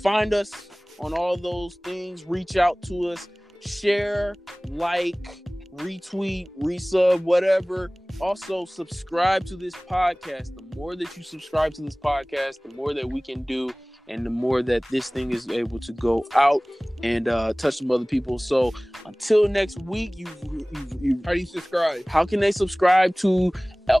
Find us on all those things. Reach out to us. Share, like, retweet, resub, whatever. Also, subscribe to this podcast. The more that you subscribe to this podcast, the more that we can do and the more that this thing is able to go out and uh, touch some other people. So until next week, you've, you've, you How do you subscribe? how can they subscribe to uh,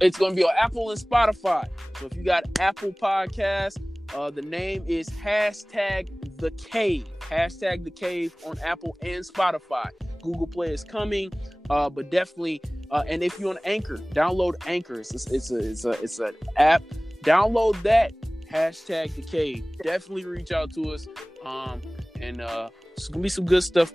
it's going to be on apple and spotify. So if you got apple podcast uh, the name is hashtag the cave hashtag the cave on apple and spotify. Google play is coming uh, but definitely uh, and if you're on anchor download anchor. It's, it's a it's a it's an app. Download that hashtag the cave definitely reach out to us um, and uh, it's gonna be some good stuff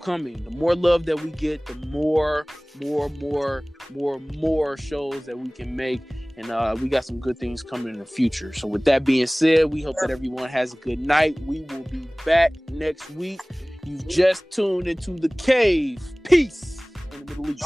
coming. The more love that we get, the more, more, more, more, more shows that we can make, and uh, we got some good things coming in the future. So, with that being said, we hope that everyone has a good night. We will be back next week. You've just tuned into the cave. Peace in the Middle East.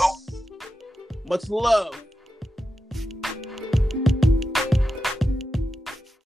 Much love.